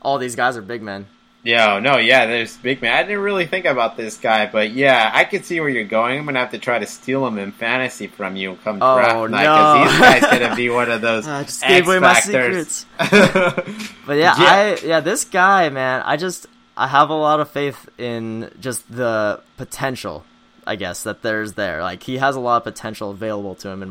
all these guys are big men. Yeah, no, yeah, there's big man. I didn't really think about this guy, but yeah, I could see where you're going. I'm gonna have to try to steal him in fantasy from you come oh, draft night because no. guys gonna be one of those. I just gave away my secrets. but yeah, yeah, I yeah, this guy, man, I just I have a lot of faith in just the potential I guess that there's there. Like he has a lot of potential available to him in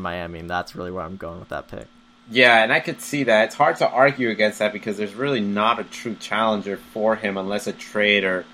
Miami, and that's really where I'm going with that pick. Yeah, and I could see that. It's hard to argue against that because there's really not a true challenger for him unless a trade or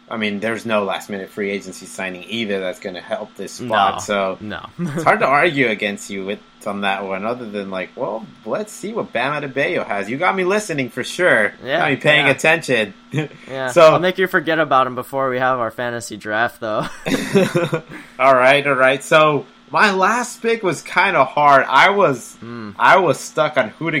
I mean, there's no last minute free agency signing either that's going to help this spot. No, so no, it's hard to argue against you with on that one. Other than like, well, let's see what Bam Adebayo has. You got me listening for sure. Yeah, got me paying yeah. attention. yeah. So I'll make you forget about him before we have our fantasy draft, though. all right, all right. So my last pick was kind of hard. I was mm. I was stuck on who to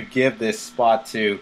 give this spot to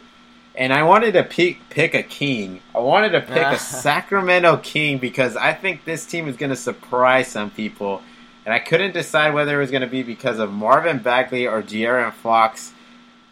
and I wanted to pick pick a king. I wanted to pick a Sacramento King because I think this team is going to surprise some people, and I couldn't decide whether it was going to be because of Marvin Bagley or De'Aaron Fox.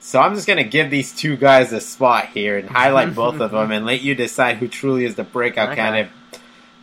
So I'm just going to give these two guys a spot here and highlight both of them and let you decide who truly is the breakout okay. candidate.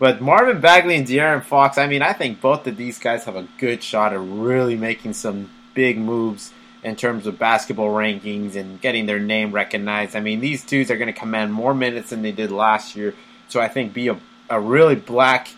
But Marvin Bagley and De'Aaron Fox, I mean, I think both of these guys have a good shot at really making some big moves in terms of basketball rankings and getting their name recognized. I mean, these dudes are going to command more minutes than they did last year. So I think be a, a really black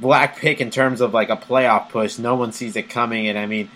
black pick in terms of like a playoff push. No one sees it coming, and I mean,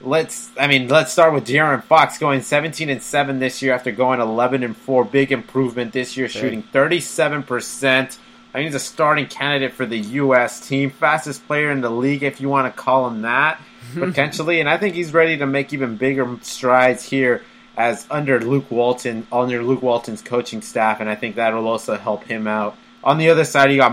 let's I mean let's start with De'Aaron Fox going 17 and seven this year after going 11 and four. Big improvement this year, shooting 37 percent. I mean, he's a starting candidate for the U.S. team, fastest player in the league, if you want to call him that. potentially, and I think he's ready to make even bigger strides here as under Luke Walton, under Luke Walton's coaching staff, and I think that will also help him out. On the other side, you got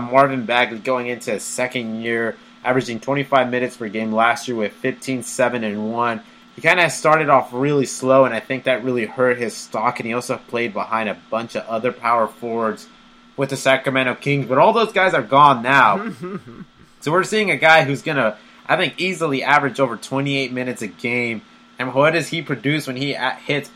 Marvin Bagley going into his second year, averaging 25 minutes per game last year with 15, 7, and 1. He kind of started off really slow, and I think that really hurt his stock, and he also played behind a bunch of other power forwards with the Sacramento Kings, but all those guys are gone now. so we're seeing a guy who's going to I think easily average over 28 minutes a game. And what does he produce when he hits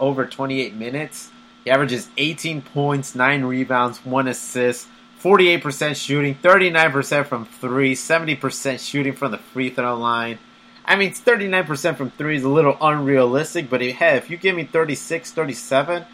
over 28 minutes? He averages 18 points, 9 rebounds, 1 assist, 48% shooting, 39% from 3, 70% shooting from the free throw line. I mean, 39% from 3 is a little unrealistic, but hey, if you give me 36, 37,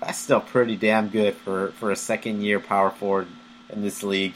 that's still pretty damn good for, for a second year power forward in this league.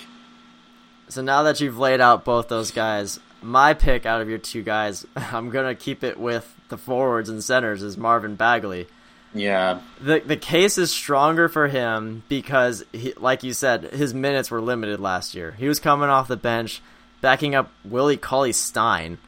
So now that you've laid out both those guys, my pick out of your two guys, I'm gonna keep it with the forwards and centers is Marvin Bagley. Yeah. The the case is stronger for him because he, like you said, his minutes were limited last year. He was coming off the bench, backing up Willie Cauley Stein,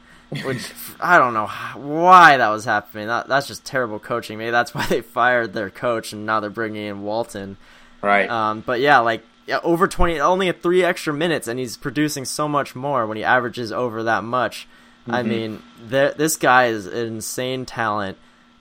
which I don't know why that was happening. That, that's just terrible coaching. Maybe that's why they fired their coach and now they're bringing in Walton. Right. Um, but yeah, like yeah, over 20, only at three extra minutes, and he's producing so much more when he averages over that much. Mm-hmm. I mean, th- this guy is an insane talent,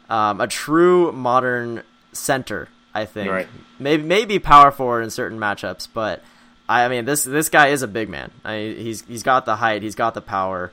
um, a true modern center. I think right. maybe maybe power forward in certain matchups, but I mean this this guy is a big man. I mean, he's he's got the height, he's got the power,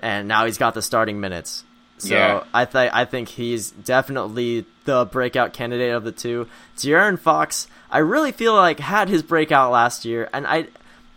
and now he's got the starting minutes. So yeah. I think I think he's definitely the breakout candidate of the two. De'Aaron Fox, I really feel like had his breakout last year, and I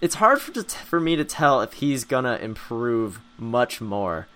it's hard for to, for me to tell if he's gonna improve much more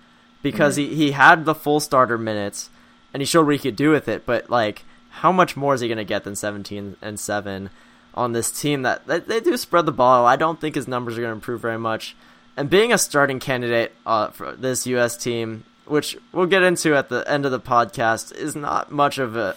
because mm-hmm. he he had the full starter minutes and he showed what he could do with it, but like how much more is he gonna get than seventeen and seven on this team that, that they do spread the ball? I don't think his numbers are gonna improve very much. And being a starting candidate uh, for this U.S. team, which we'll get into at the end of the podcast, is not much of a,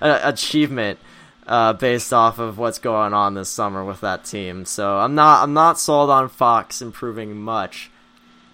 a achievement uh, based off of what's going on this summer with that team. So I'm not I'm not sold on Fox improving much,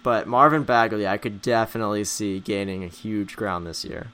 but Marvin Bagley I could definitely see gaining a huge ground this year.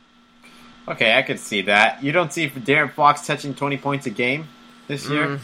Okay, I could see that. You don't see De'Aaron Fox touching 20 points a game this year? Mm,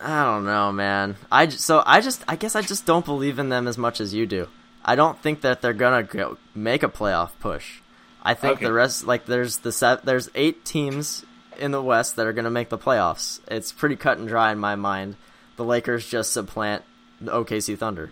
I don't know, man. I so I just I guess I just don't believe in them as much as you do. I don't think that they're gonna go make a playoff push. I think okay. the rest like there's the set there's eight teams in the West that are gonna make the playoffs. It's pretty cut and dry in my mind. The Lakers just supplant the OKC Thunder.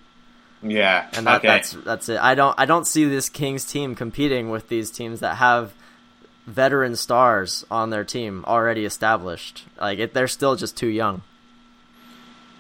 Yeah, and that, okay. that's that's it. I don't I don't see this Kings team competing with these teams that have veteran stars on their team already established. Like it, they're still just too young.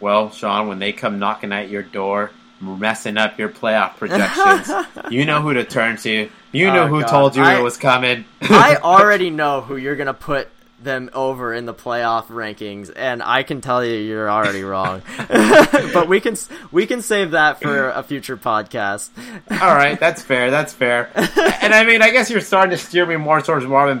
Well, Sean, when they come knocking at your door, messing up your playoff projections, you know who to turn to. You know oh, who God. told you I, it was coming. I already know who you're gonna put them over in the playoff rankings, and I can tell you you're already wrong. but we can we can save that for a future podcast. All right, that's fair. That's fair. and I mean, I guess you're starting to steer me more towards Marvin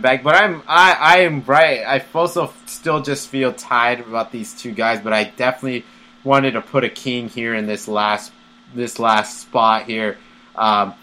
Beck, but I'm I I am right. I also still just feel tied about these two guys, but I definitely wanted to put a king here in this last this last spot here. Um,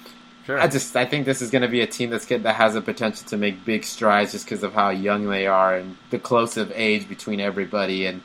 Sure. I just I think this is going to be a team that's that has the potential to make big strides just because of how young they are and the close of age between everybody and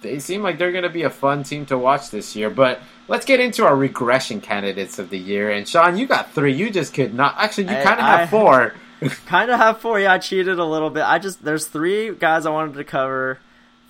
they seem like they're going to be a fun team to watch this year. But let's get into our regression candidates of the year. And Sean, you got three. You just could not. Actually, you kind of have four. kind of have four. Yeah, I cheated a little bit. I just there's three guys I wanted to cover.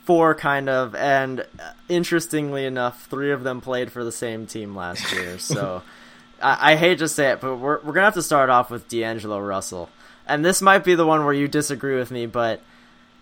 Four kind of, and uh, interestingly enough, three of them played for the same team last year. So. I, I hate to say it, but we're we're gonna have to start off with D'Angelo Russell, and this might be the one where you disagree with me, but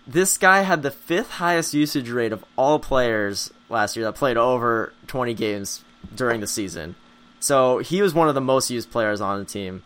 this guy had the fifth highest usage rate of all players last year that played over 20 games during the season. So he was one of the most used players on the team.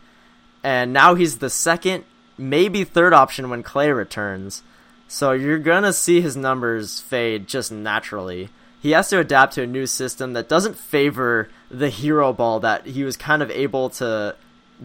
And now he's the second, maybe third option when Clay returns. So you're going to see his numbers fade just naturally he has to adapt to a new system that doesn't favor the hero ball that he was kind of able to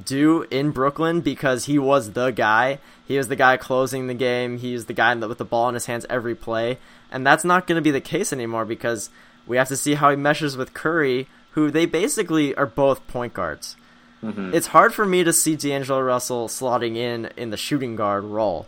do in Brooklyn because he was the guy. He was the guy closing the game. He's the guy with the ball in his hands every play. And that's not going to be the case anymore because we have to see how he meshes with Curry, who they basically are both point guards. Mm-hmm. It's hard for me to see D'Angelo Russell slotting in in the shooting guard role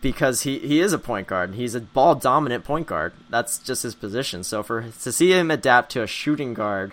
because he, he is a point guard. He's a ball dominant point guard. That's just his position. So for to see him adapt to a shooting guard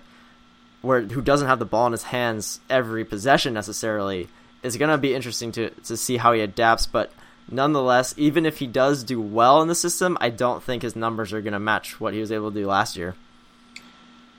where who doesn't have the ball in his hands every possession necessarily is going to be interesting to to see how he adapts, but nonetheless, even if he does do well in the system, I don't think his numbers are going to match what he was able to do last year.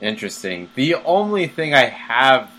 Interesting. The only thing I have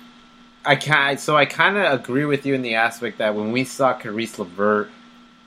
I can so I kind of agree with you in the aspect that when we saw Caris LeVert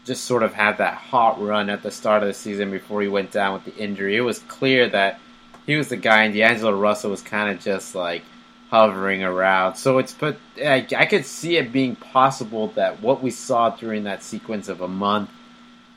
just sort of had that hot run at the start of the season before he went down with the injury. It was clear that he was the guy, and D'Angelo Russell was kind of just like hovering around. So it's but I, I could see it being possible that what we saw during that sequence of a month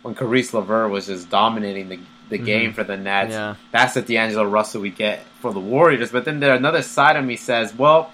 when Caris LeVert was just dominating the the mm-hmm. game for the Nets. Yeah. That's the D'Angelo Russell we get for the Warriors. But then there another side of me says, well,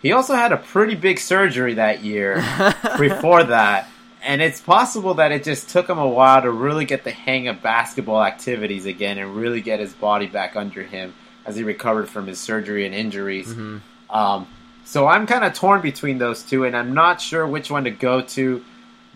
he also had a pretty big surgery that year before that and it's possible that it just took him a while to really get the hang of basketball activities again and really get his body back under him as he recovered from his surgery and injuries. Mm-hmm. Um, so I'm kind of torn between those two, and I'm not sure which one to go to.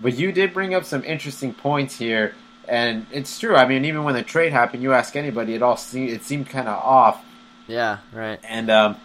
But you did bring up some interesting points here, and it's true. I mean, even when the trade happened, you ask anybody, it all seemed it seemed kind of off. Yeah, right. And um,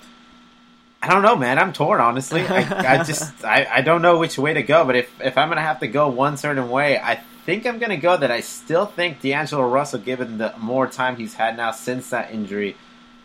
I don't know, man. I'm torn, honestly. I, I just I, I don't know which way to go. But if if I'm gonna have to go one certain way, I think I'm gonna go that I still think D'Angelo Russell, given the more time he's had now since that injury,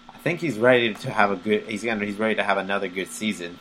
I think he's ready to have a good. He's gonna he's ready to have another good season.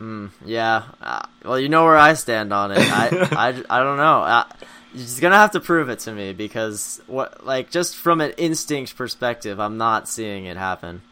Mm, yeah. Uh, well, you know where I stand on it. I I, I don't know. Uh, he's gonna have to prove it to me because what like just from an instinct perspective, I'm not seeing it happen.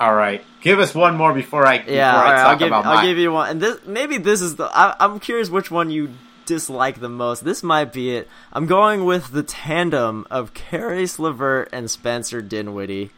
All right, give us one more before I yeah. Before I right, I'll give I'll give you one, and this maybe this is the. I, I'm curious which one you dislike the most. This might be it. I'm going with the tandem of Caris LeVert and Spencer Dinwiddie,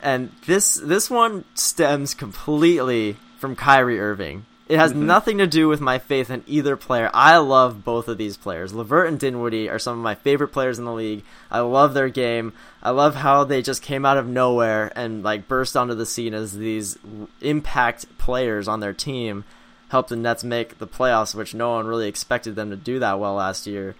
and this this one stems completely from Kyrie Irving. It has mm-hmm. nothing to do with my faith in either player. I love both of these players. LeVert and Dinwiddie are some of my favorite players in the league. I love their game. I love how they just came out of nowhere and like burst onto the scene as these impact players on their team. helped the Nets make the playoffs, which no one really expected them to do that well last year.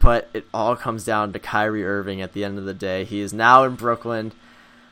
But it all comes down to Kyrie Irving at the end of the day. He is now in Brooklyn.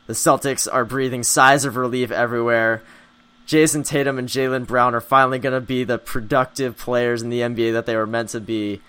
The Celtics are breathing sighs of relief everywhere. Jayson Tatum and Jaylen Brown are finally going to be the productive players in the NBA that they were meant to be.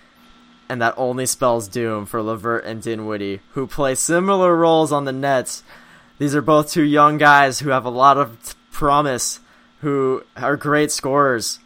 And that only spells doom for LeVert and Dinwiddie, who play similar roles on the Nets. These are both two young guys who have a lot of promise, who are great scorers,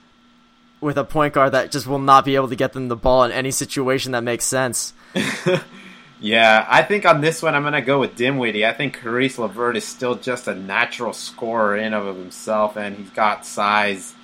with a point guard that just will not be able to get them the ball in any situation that makes sense. yeah, I think on this one I'm gonna go with Dinwiddie. I think Caris LeVert is still just a natural scorer in of himself, and he's got size.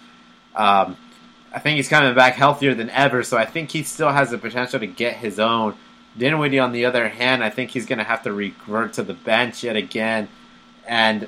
Um, I think he's coming back healthier than ever, so I think he still has the potential to get his own. Dinwiddie, on the other hand, I think he's going to have to revert to the bench yet again, and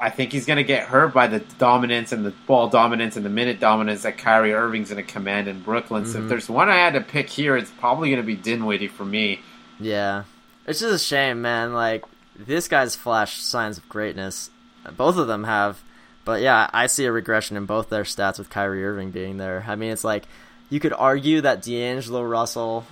I think he's going to get hurt by the dominance and the ball dominance and the minute dominance that Kyrie Irving's going to command in Brooklyn. Mm-hmm. So if mm-hmm. there's one I had to pick here, it's probably going to be Dinwiddie for me. Yeah, it's just a shame, man. Like this guy's flashed signs of greatness. Both of them have, but yeah, I see a regression in both their stats with Kyrie Irving being there. I mean, it's like you could argue that D'Angelo Russell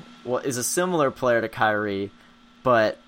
is a similar player to Kyrie, but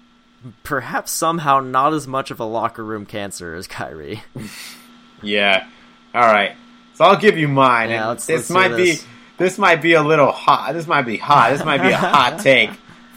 perhaps somehow not as much of a locker room cancer as Kyrie. yeah. All right. So I'll give you mine. Yeah, let's, this let's might this. be this might be a little hot. This might be hot. This might be a hot take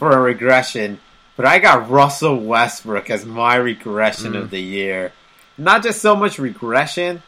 for a regression. But I got Russell Westbrook as my regression mm. of the year. Not just so much regression,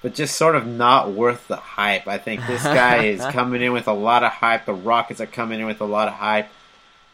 but just sort of not worth the hype. I think this guy is coming in with a lot of hype. The Rockets are coming in with a lot of hype.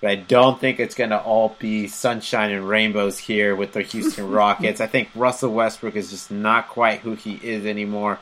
But I don't think it's going to all be sunshine and rainbows here with the Houston Rockets. I think Russell Westbrook is just not quite who he is anymore.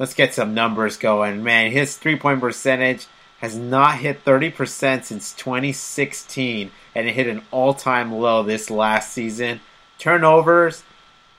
Let's get some numbers going. Man, his three point percentage has not hit 30% since 2016, and it hit an all time low this last season. Turnovers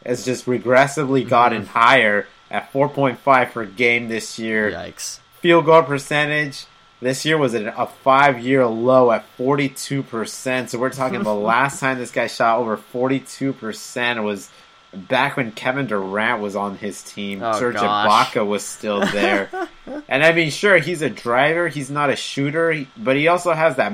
has just regressively gotten mm-hmm. higher at 4.5 per game this year. Yikes. Field goal percentage this year was at a five year low at 42%. So we're talking the last time this guy shot over 42% was back when Kevin Durant was on his team. Oh, Serge Ibaka was still there. and I mean, sure, he's a driver. He's not a shooter. But he also has that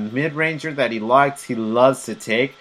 mid ranger that he likes. He loves to take.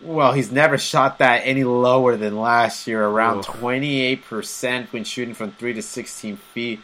Well, he's never shot that any lower than last year, around Oof. 28% when shooting from 3 to 16 feet.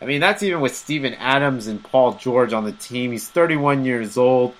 I mean, that's even with Steven Adams and Paul George on the team. He's 31 years old.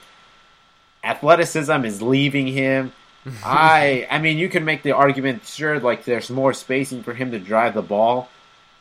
Athleticism is leaving him. I I mean, you can make the argument, sure, like there's more spacing for him to drive the ball,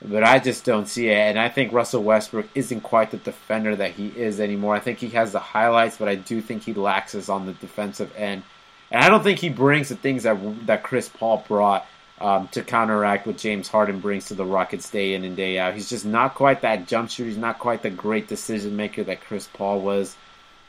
but I just don't see it. And I think Russell Westbrook isn't quite the defender that he is anymore. I think he has the highlights, but I do think he lacks us on the defensive end. And I don't think he brings the things that that Chris Paul brought um, to counteract what James Harden brings to the Rockets day in and day out. He's just not quite that jump shooter. He's not quite the great decision maker that Chris Paul was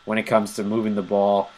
when it comes to moving the ball.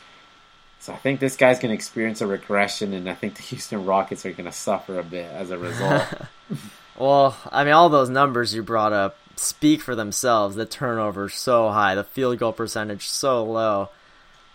So I think this guy's going to experience a regression, and I think the Houston Rockets are going to suffer a bit as a result. well, I mean, all those numbers you brought up speak for themselves. The turnover so high, the field goal percentage so low.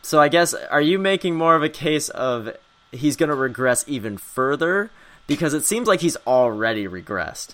So I guess, are you making more of a case of he's going to regress even further? because it seems like he's already regressed.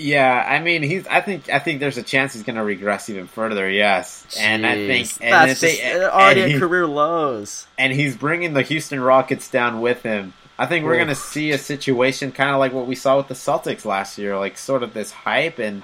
Yeah, I mean, he's. I think. I think there's a chance he's going to regress even further. Yes, Jeez, and I think and that's they, just, uh, already at career lows. And he's bringing the Houston Rockets down with him. I think we're going to see a situation kind of like what we saw with the Celtics last year, like sort of this hype, and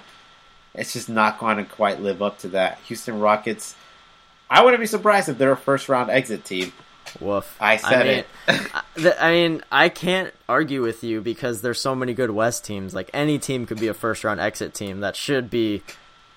it's just not going to quite live up to that. Houston Rockets. I wouldn't be surprised if they're a first round exit team. Woof. I said I mean, it. I mean, I can't argue with you because there's so many good West teams. Like any team could be a first round exit team that should be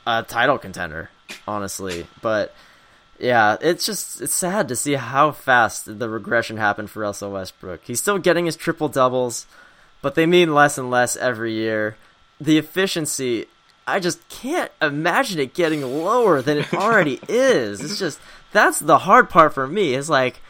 a title contender, honestly. But yeah, it's just it's sad to see how fast the regression happened for Russell Westbrook. He's still getting his triple doubles, but they mean less and less every year. The efficiency, I just can't imagine it getting lower than it already is. It's just that's the hard part for me. Is like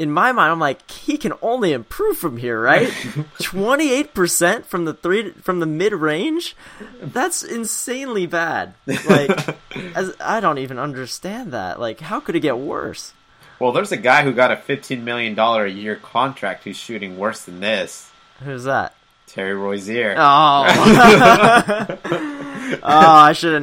in my mind, I'm like, he can only improve from here, right? 28% from the three from the mid range. That's insanely bad. Like, as I don't even understand that. Like, how could it get worse? Well, there's a guy who got a 15 million dollar a year contract who's shooting worse than this. Who's that? Terry Rozier. Oh. oh, I should have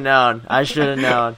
known. I should have known.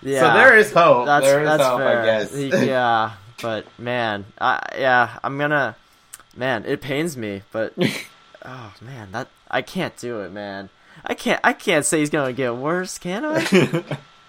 Yeah. So there is hope. That's, there is that's hope, fair. I guess. yeah, but man, I, yeah, I'm gonna. Man, it pains me, but oh man, that I can't do it, man. I can't. I can't say he's gonna get worse, can I?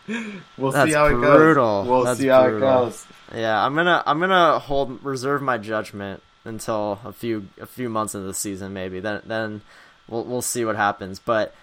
we'll That's see how brutal. it goes. We'll That's see how brutal. it goes. Yeah, I'm gonna I'm gonna hold reserve my judgment until a few a few months into the season, maybe. Then then we'll we'll see what happens. But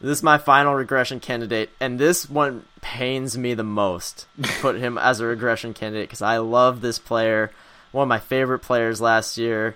this is my final regression candidate, and this one pains me the most to put him as a regression candidate because I love this player, one of my favorite players last year.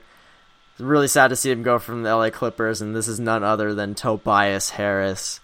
It's really sad to see him go from the LA Clippers, and this is none other than Tobias Harris.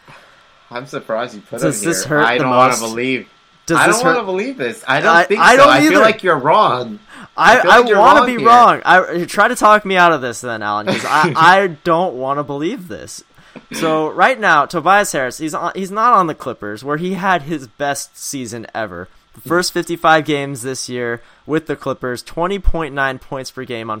I'm surprised you put Does him this here. Hurt I don't want to believe. Does I don't want to believe this. I don't I, think I so. Don't I feel like you're wrong. I, I, like I want to be here. wrong. I try to talk me out of this, then, Alan, because I, I don't want to believe this. So right now, Tobias Harris, he's on, he's not on the Clippers where he had his best season ever. The first 55 games this year with the Clippers, 20.9 points per game on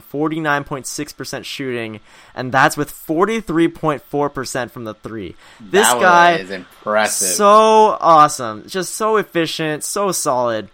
49.6% shooting, and that's with 43.4% from the three. This that guy is impressive. So awesome. Just so efficient, so solid.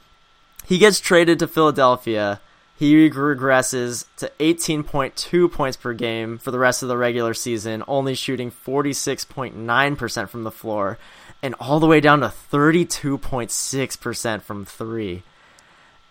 He gets traded to Philadelphia he regresses to 18.2 points per game for the rest of the regular season, only shooting 46.9% from the floor, and all the way down to 32.6% from three.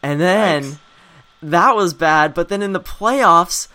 And then that was bad, but then in the playoffs,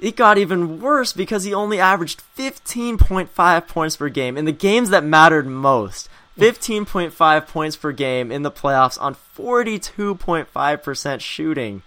it got even worse because he only averaged 15.5 points per game in the games that mattered most. 15.5 points per game in the playoffs on 42.5% shooting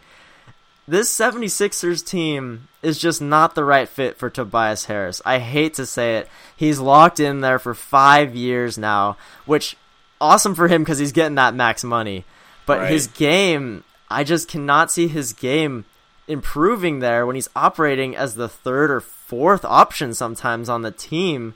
this 76ers team is just not the right fit for Tobias Harris. I hate to say it. He's locked in there for five years now, which awesome for him because he's getting that max money. But right. his game, I just cannot see his game improving there when he's operating as the third or fourth option sometimes on the team.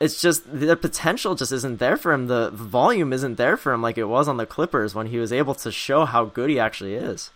It's just the potential just isn't there for him. The volume isn't there for him like it was on the Clippers when he was able to show how good he actually is.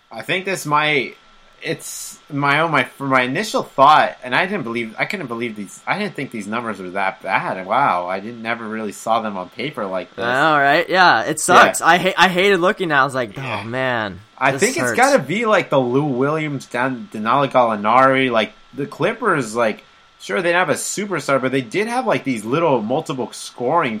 I think this might. It's my own my for my initial thought, and I didn't believe I couldn't believe these. I didn't think these numbers were that bad. Wow, I didn't never really saw them on paper like this. All right, yeah, it sucks. Yeah. I hate I hated looking. at I was like, oh man. I think hurts. it's got to be like the Lou Williams, Dan, Danilo Gallinari, like the Clippers. Like, sure they didn't have a superstar, but they did have like these little multiple scoring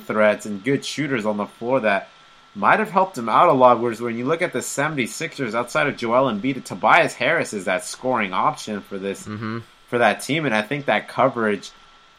threats and good shooters on the floor that might have helped him out a lot. Whereas when you look at the 76ers outside of Joel Embiid, Tobias Harris is that scoring option for this mm-hmm. for that team, and I think that coverage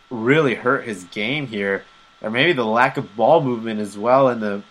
really hurt his game here, or maybe the lack of ball movement as well, and the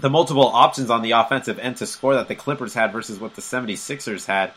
the multiple options on the offensive end to score that the Clippers had versus what the 76ers had.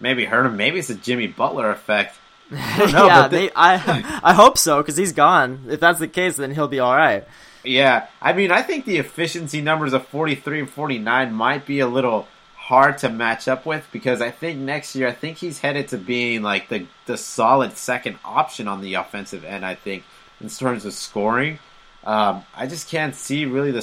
Maybe hurt him. Maybe it's a Jimmy Butler effect. I know, yeah, the- they, I I hope so because he's gone. If that's the case, then he'll be all right. Yeah, I mean, I think the efficiency numbers of 43 and 49 might be a little hard to match up with because I think next year I think he's headed to being like the the solid second option on the offensive end. I think in terms of scoring, um, I just can't see really the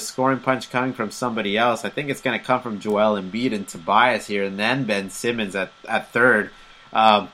scoring punch coming from somebody else. I think it's going to come from Joel Embiid and Tobias here, and then Ben Simmons at at third. Um,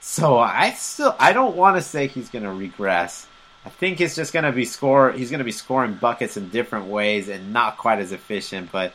so I still I don't want to say he's going to regress. I think it's just going to be score. He's going to be scoring buckets in different ways and not quite as efficient. But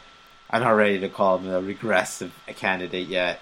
I'm not ready to call him a regressive candidate yet.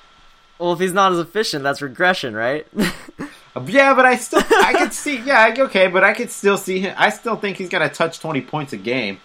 Well, if he's not as efficient, that's regression, right? Uh, yeah, but I still I could see. Yeah, okay, but I could still see him. I still think he's going to touch 20 points a game.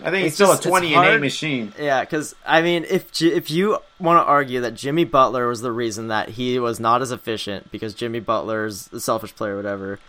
I think it's he's still just, a 20 and 8 machine. Yeah, because I mean, if if you want to argue that Jimmy Butler was the reason that he was not as efficient because Jimmy Butler's a selfish player, or whatever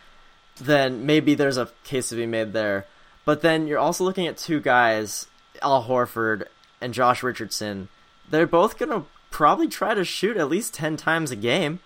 then maybe there's a case to be made there. But then you're also looking at two guys, Al Horford and Josh Richardson. They're both going to probably try to shoot at least 10 times a game.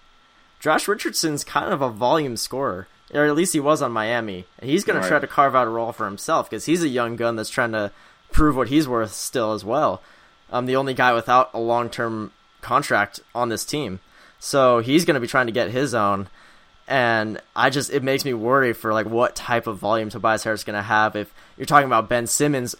Josh Richardson's kind of a volume scorer, or at least he was on Miami. And he's going right. to try to carve out a role for himself because he's a young gun that's trying to prove what he's worth still as well. I'm the only guy without a long term contract on this team. So he's going to be trying to get his own and I just it makes me worry for like what type of volume Tobias Harris is going to have if you're talking about Ben Simmons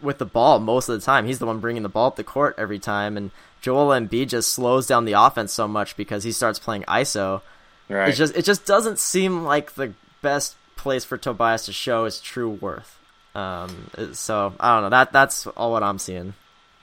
with the ball most of the time. He's the one bringing the ball up the court every time, and Joel Embiid just slows down the offense so much because he starts playing ISO. Right. It just it just doesn't seem like the best place for Tobias to show his true worth. Um, so I don't know. That that's all what I'm seeing.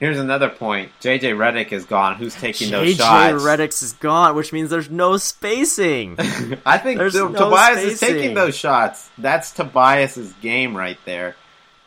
Here's another point. JJ Redick is gone. Who's taking those shots? JJ? Redick is gone, which means there's no spacing. I think There's the- no Tobias is taking those shots. That's Tobias's game right there.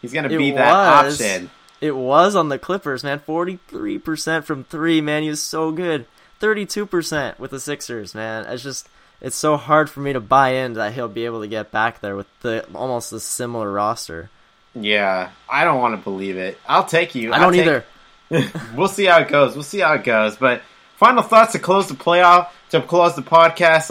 He's going to be that was. option. It was on the Clippers, man. 43% from three, man. He was so good. 32% with the Sixers, man. It's just, it's so hard for me to buy in that he'll be able to get back there with the almost a similar roster. Yeah, I don't want to believe it. I'll take you. I I'll don't take- either. we'll see how it goes. We'll see how it goes. But final thoughts to close the playoff, to close the podcast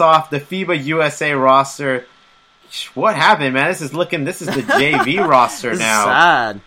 off. The FIBA USA roster. What happened, man? This is looking. This is the JV roster now. sad.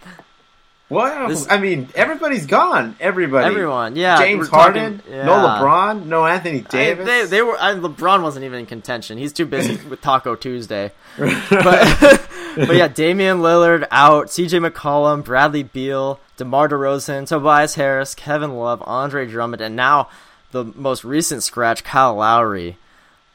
What? This- I mean, everybody's gone. Everybody. Everyone, yeah. James Harden. talking- yeah. No LeBron. No Anthony I- Davis. they, they were. I, LeBron wasn't even in contention. He's too busy with Taco Tuesday. but but yeah, Damian Lillard out, C.J. McCollum, Bradley Beal, DeMar DeRozan, Tobias Harris, Kevin Love, Andre Drummond, and now the most recent scratch, Kyle Lowry.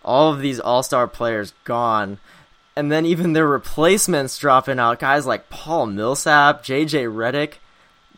All of these All Star players gone, and then even their replacements dropping out. Guys like Paul Millsap, J.J. Redick.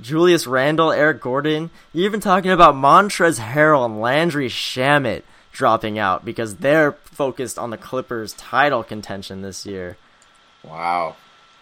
Julius Randle, Eric Gordon. You're even talking about Montrezl Harrell and Landry Shamet dropping out because they're focused on the Clippers' title contention this year. Wow.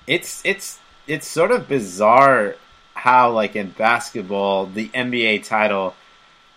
It's it's it's sort of bizarre how like in basketball the NBA title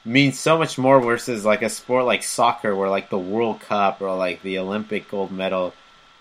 means so much more versus like a sport like soccer where like the World Cup or like the Olympic gold medal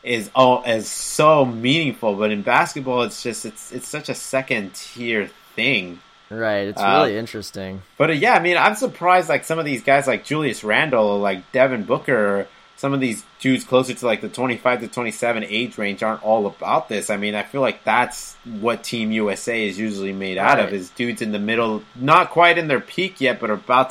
is oh is so meaningful but in basketball it's just it's it's such a second tier thing. Right, it's Uh, really interesting. But uh, yeah, I mean, I'm surprised like some of these guys like Julius Randle or like Devin Booker or some of these dudes closer to like the 25 to 27 age range aren't all about this. I mean, I feel like that's what Team USA is usually made out of is dudes in the middle, not quite in their peak yet, but are about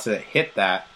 to hit that.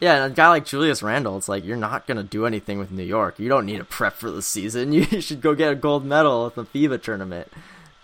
Yeah, and a guy like Julius Randle, it's like you're not gonna do anything with New York. You don't need to prep for the season. You should go get a gold medal at the FIBA tournament.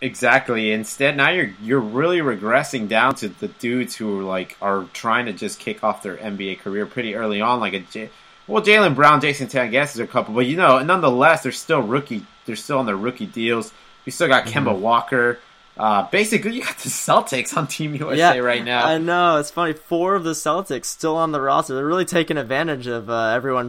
Exactly. Instead, now you're you're really regressing down to the dudes who are like are trying to just kick off their NBA career pretty early on, like a J- well, Jaylen Brown, Jayson yes, there's a couple, but you know, nonetheless, they're still rookie. They're still on their rookie deals. We still got mm-hmm. Kemba Walker. Uh, basically, you got the Celtics on Team USA right now. I know it's funny. Four of the Celtics still on the roster. They're really taking advantage of uh, everyone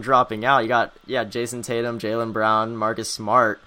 dropping out. You got yeah, Jayson Tatum, Jaylen Brown, Marcus Smart,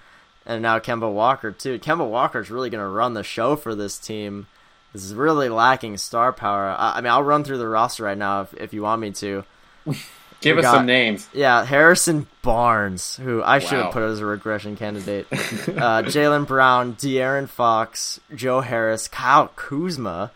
and now Kemba Walker too. Kemba Walker's really going to run the show for this team. This is really lacking star power. I, I mean, I'll run through the roster right now if, if you want me to. Give we us got- some names. Yeah, Harrison Barnes, who I should have put as a regression candidate. uh, Jaylen Brown, De'Aaron Fox, Joe Harris, Kyle Kuzma,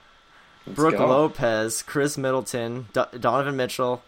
Brook go. Lopez, Khris Middleton, Do- Donovan Mitchell.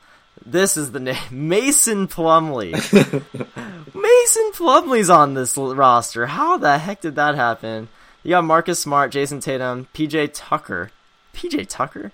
This is the name Mason Plumlee. Mason Plumlee's on this l- roster. How the heck did that happen? You got Marcus Smart, Jayson Tatum, PJ Tucker. PJ Tucker?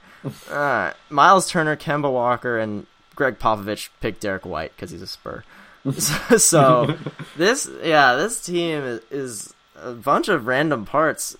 Uh, Myles Turner, Kemba Walker, and Gregg Popovich picked Derrick White because he's a Spur. so, so this, yeah, this team is, is a bunch of random parts.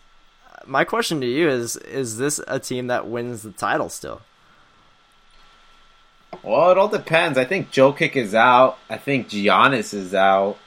My question to you is: Is this a team that wins the title still? Well, it all depends. I think Jokic is out. I think Giannis is out.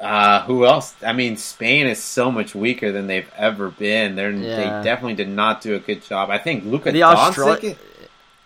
Uh, who else? I mean, Spain is so much weaker than they've ever been. They're, Yeah. They definitely did not do a good job. I think Luka The Doncic. Australia-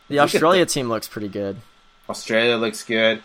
The Australia team looks pretty good. Australia looks good.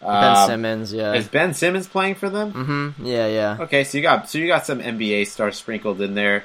Ben Um, Simmons, yeah. Is Ben Simmons playing for them? Mm-hmm. Yeah, yeah. Okay, so you got so you got some NBA stars sprinkled in there.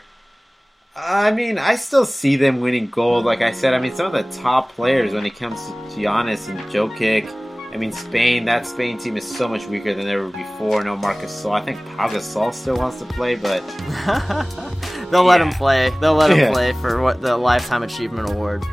I mean, I still see them winning gold. Like I said, I mean, some of the top players when it comes to Giannis and Jokic. I mean, Spain. That Spain team is so much weaker than ever before. No Marcus Gasol. I think Pau Gasol still wants to play, but They'll let him play. They'll let him Yeah. play for what the lifetime achievement award.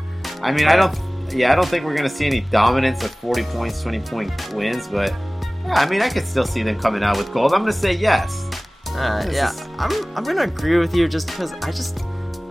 I mean, I don't. Yeah, I don't think we're gonna see any dominance of forty points, twenty point wins. But yeah, I mean, I could still see them coming out with gold. I'm gonna say yes. Uh, yeah, is- I'm I'm gonna agree with you just because I just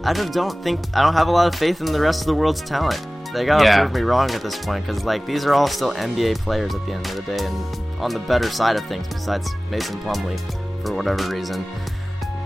I just don't think I don't have a lot of faith in the rest of the world's talent. They gotta Yeah. prove me wrong at this point because like these are all still NBA players at the end of the day and on the better side of things besides Mason Plumlee for whatever reason.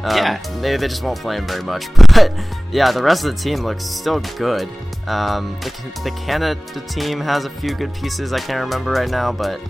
Um, Yeah. they they just won't play him very much. But yeah, the rest of the team looks still good. Um, the the Canada team has a few good pieces. I can't remember right now, but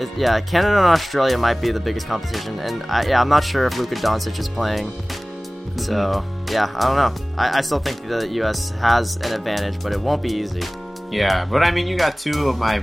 it, yeah, Canada and Australia might be the biggest competition. And I, yeah, I'm not sure if Luka Doncic is playing. So mm-hmm. yeah, I don't know. I, I still think the U.S. has an advantage, but it won't be easy. Yeah, but I mean, you got two of my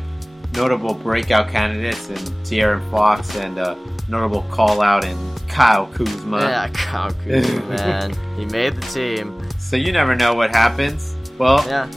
notable breakout candidates in De'Aaron Fox and a notable call out in Kyle Kuzma. Yeah, Kyle Kuzma, man. He made the team. So you never know what happens. Well, yeah.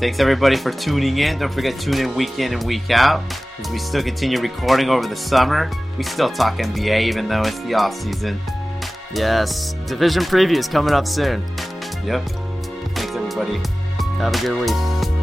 Thanks everybody for tuning in. Don't forget tune in week in and week out as we still continue recording over the summer. We still talk NBA even though it's the off season. Yes, division previews coming up soon. Yep. Thanks everybody. Have a good week.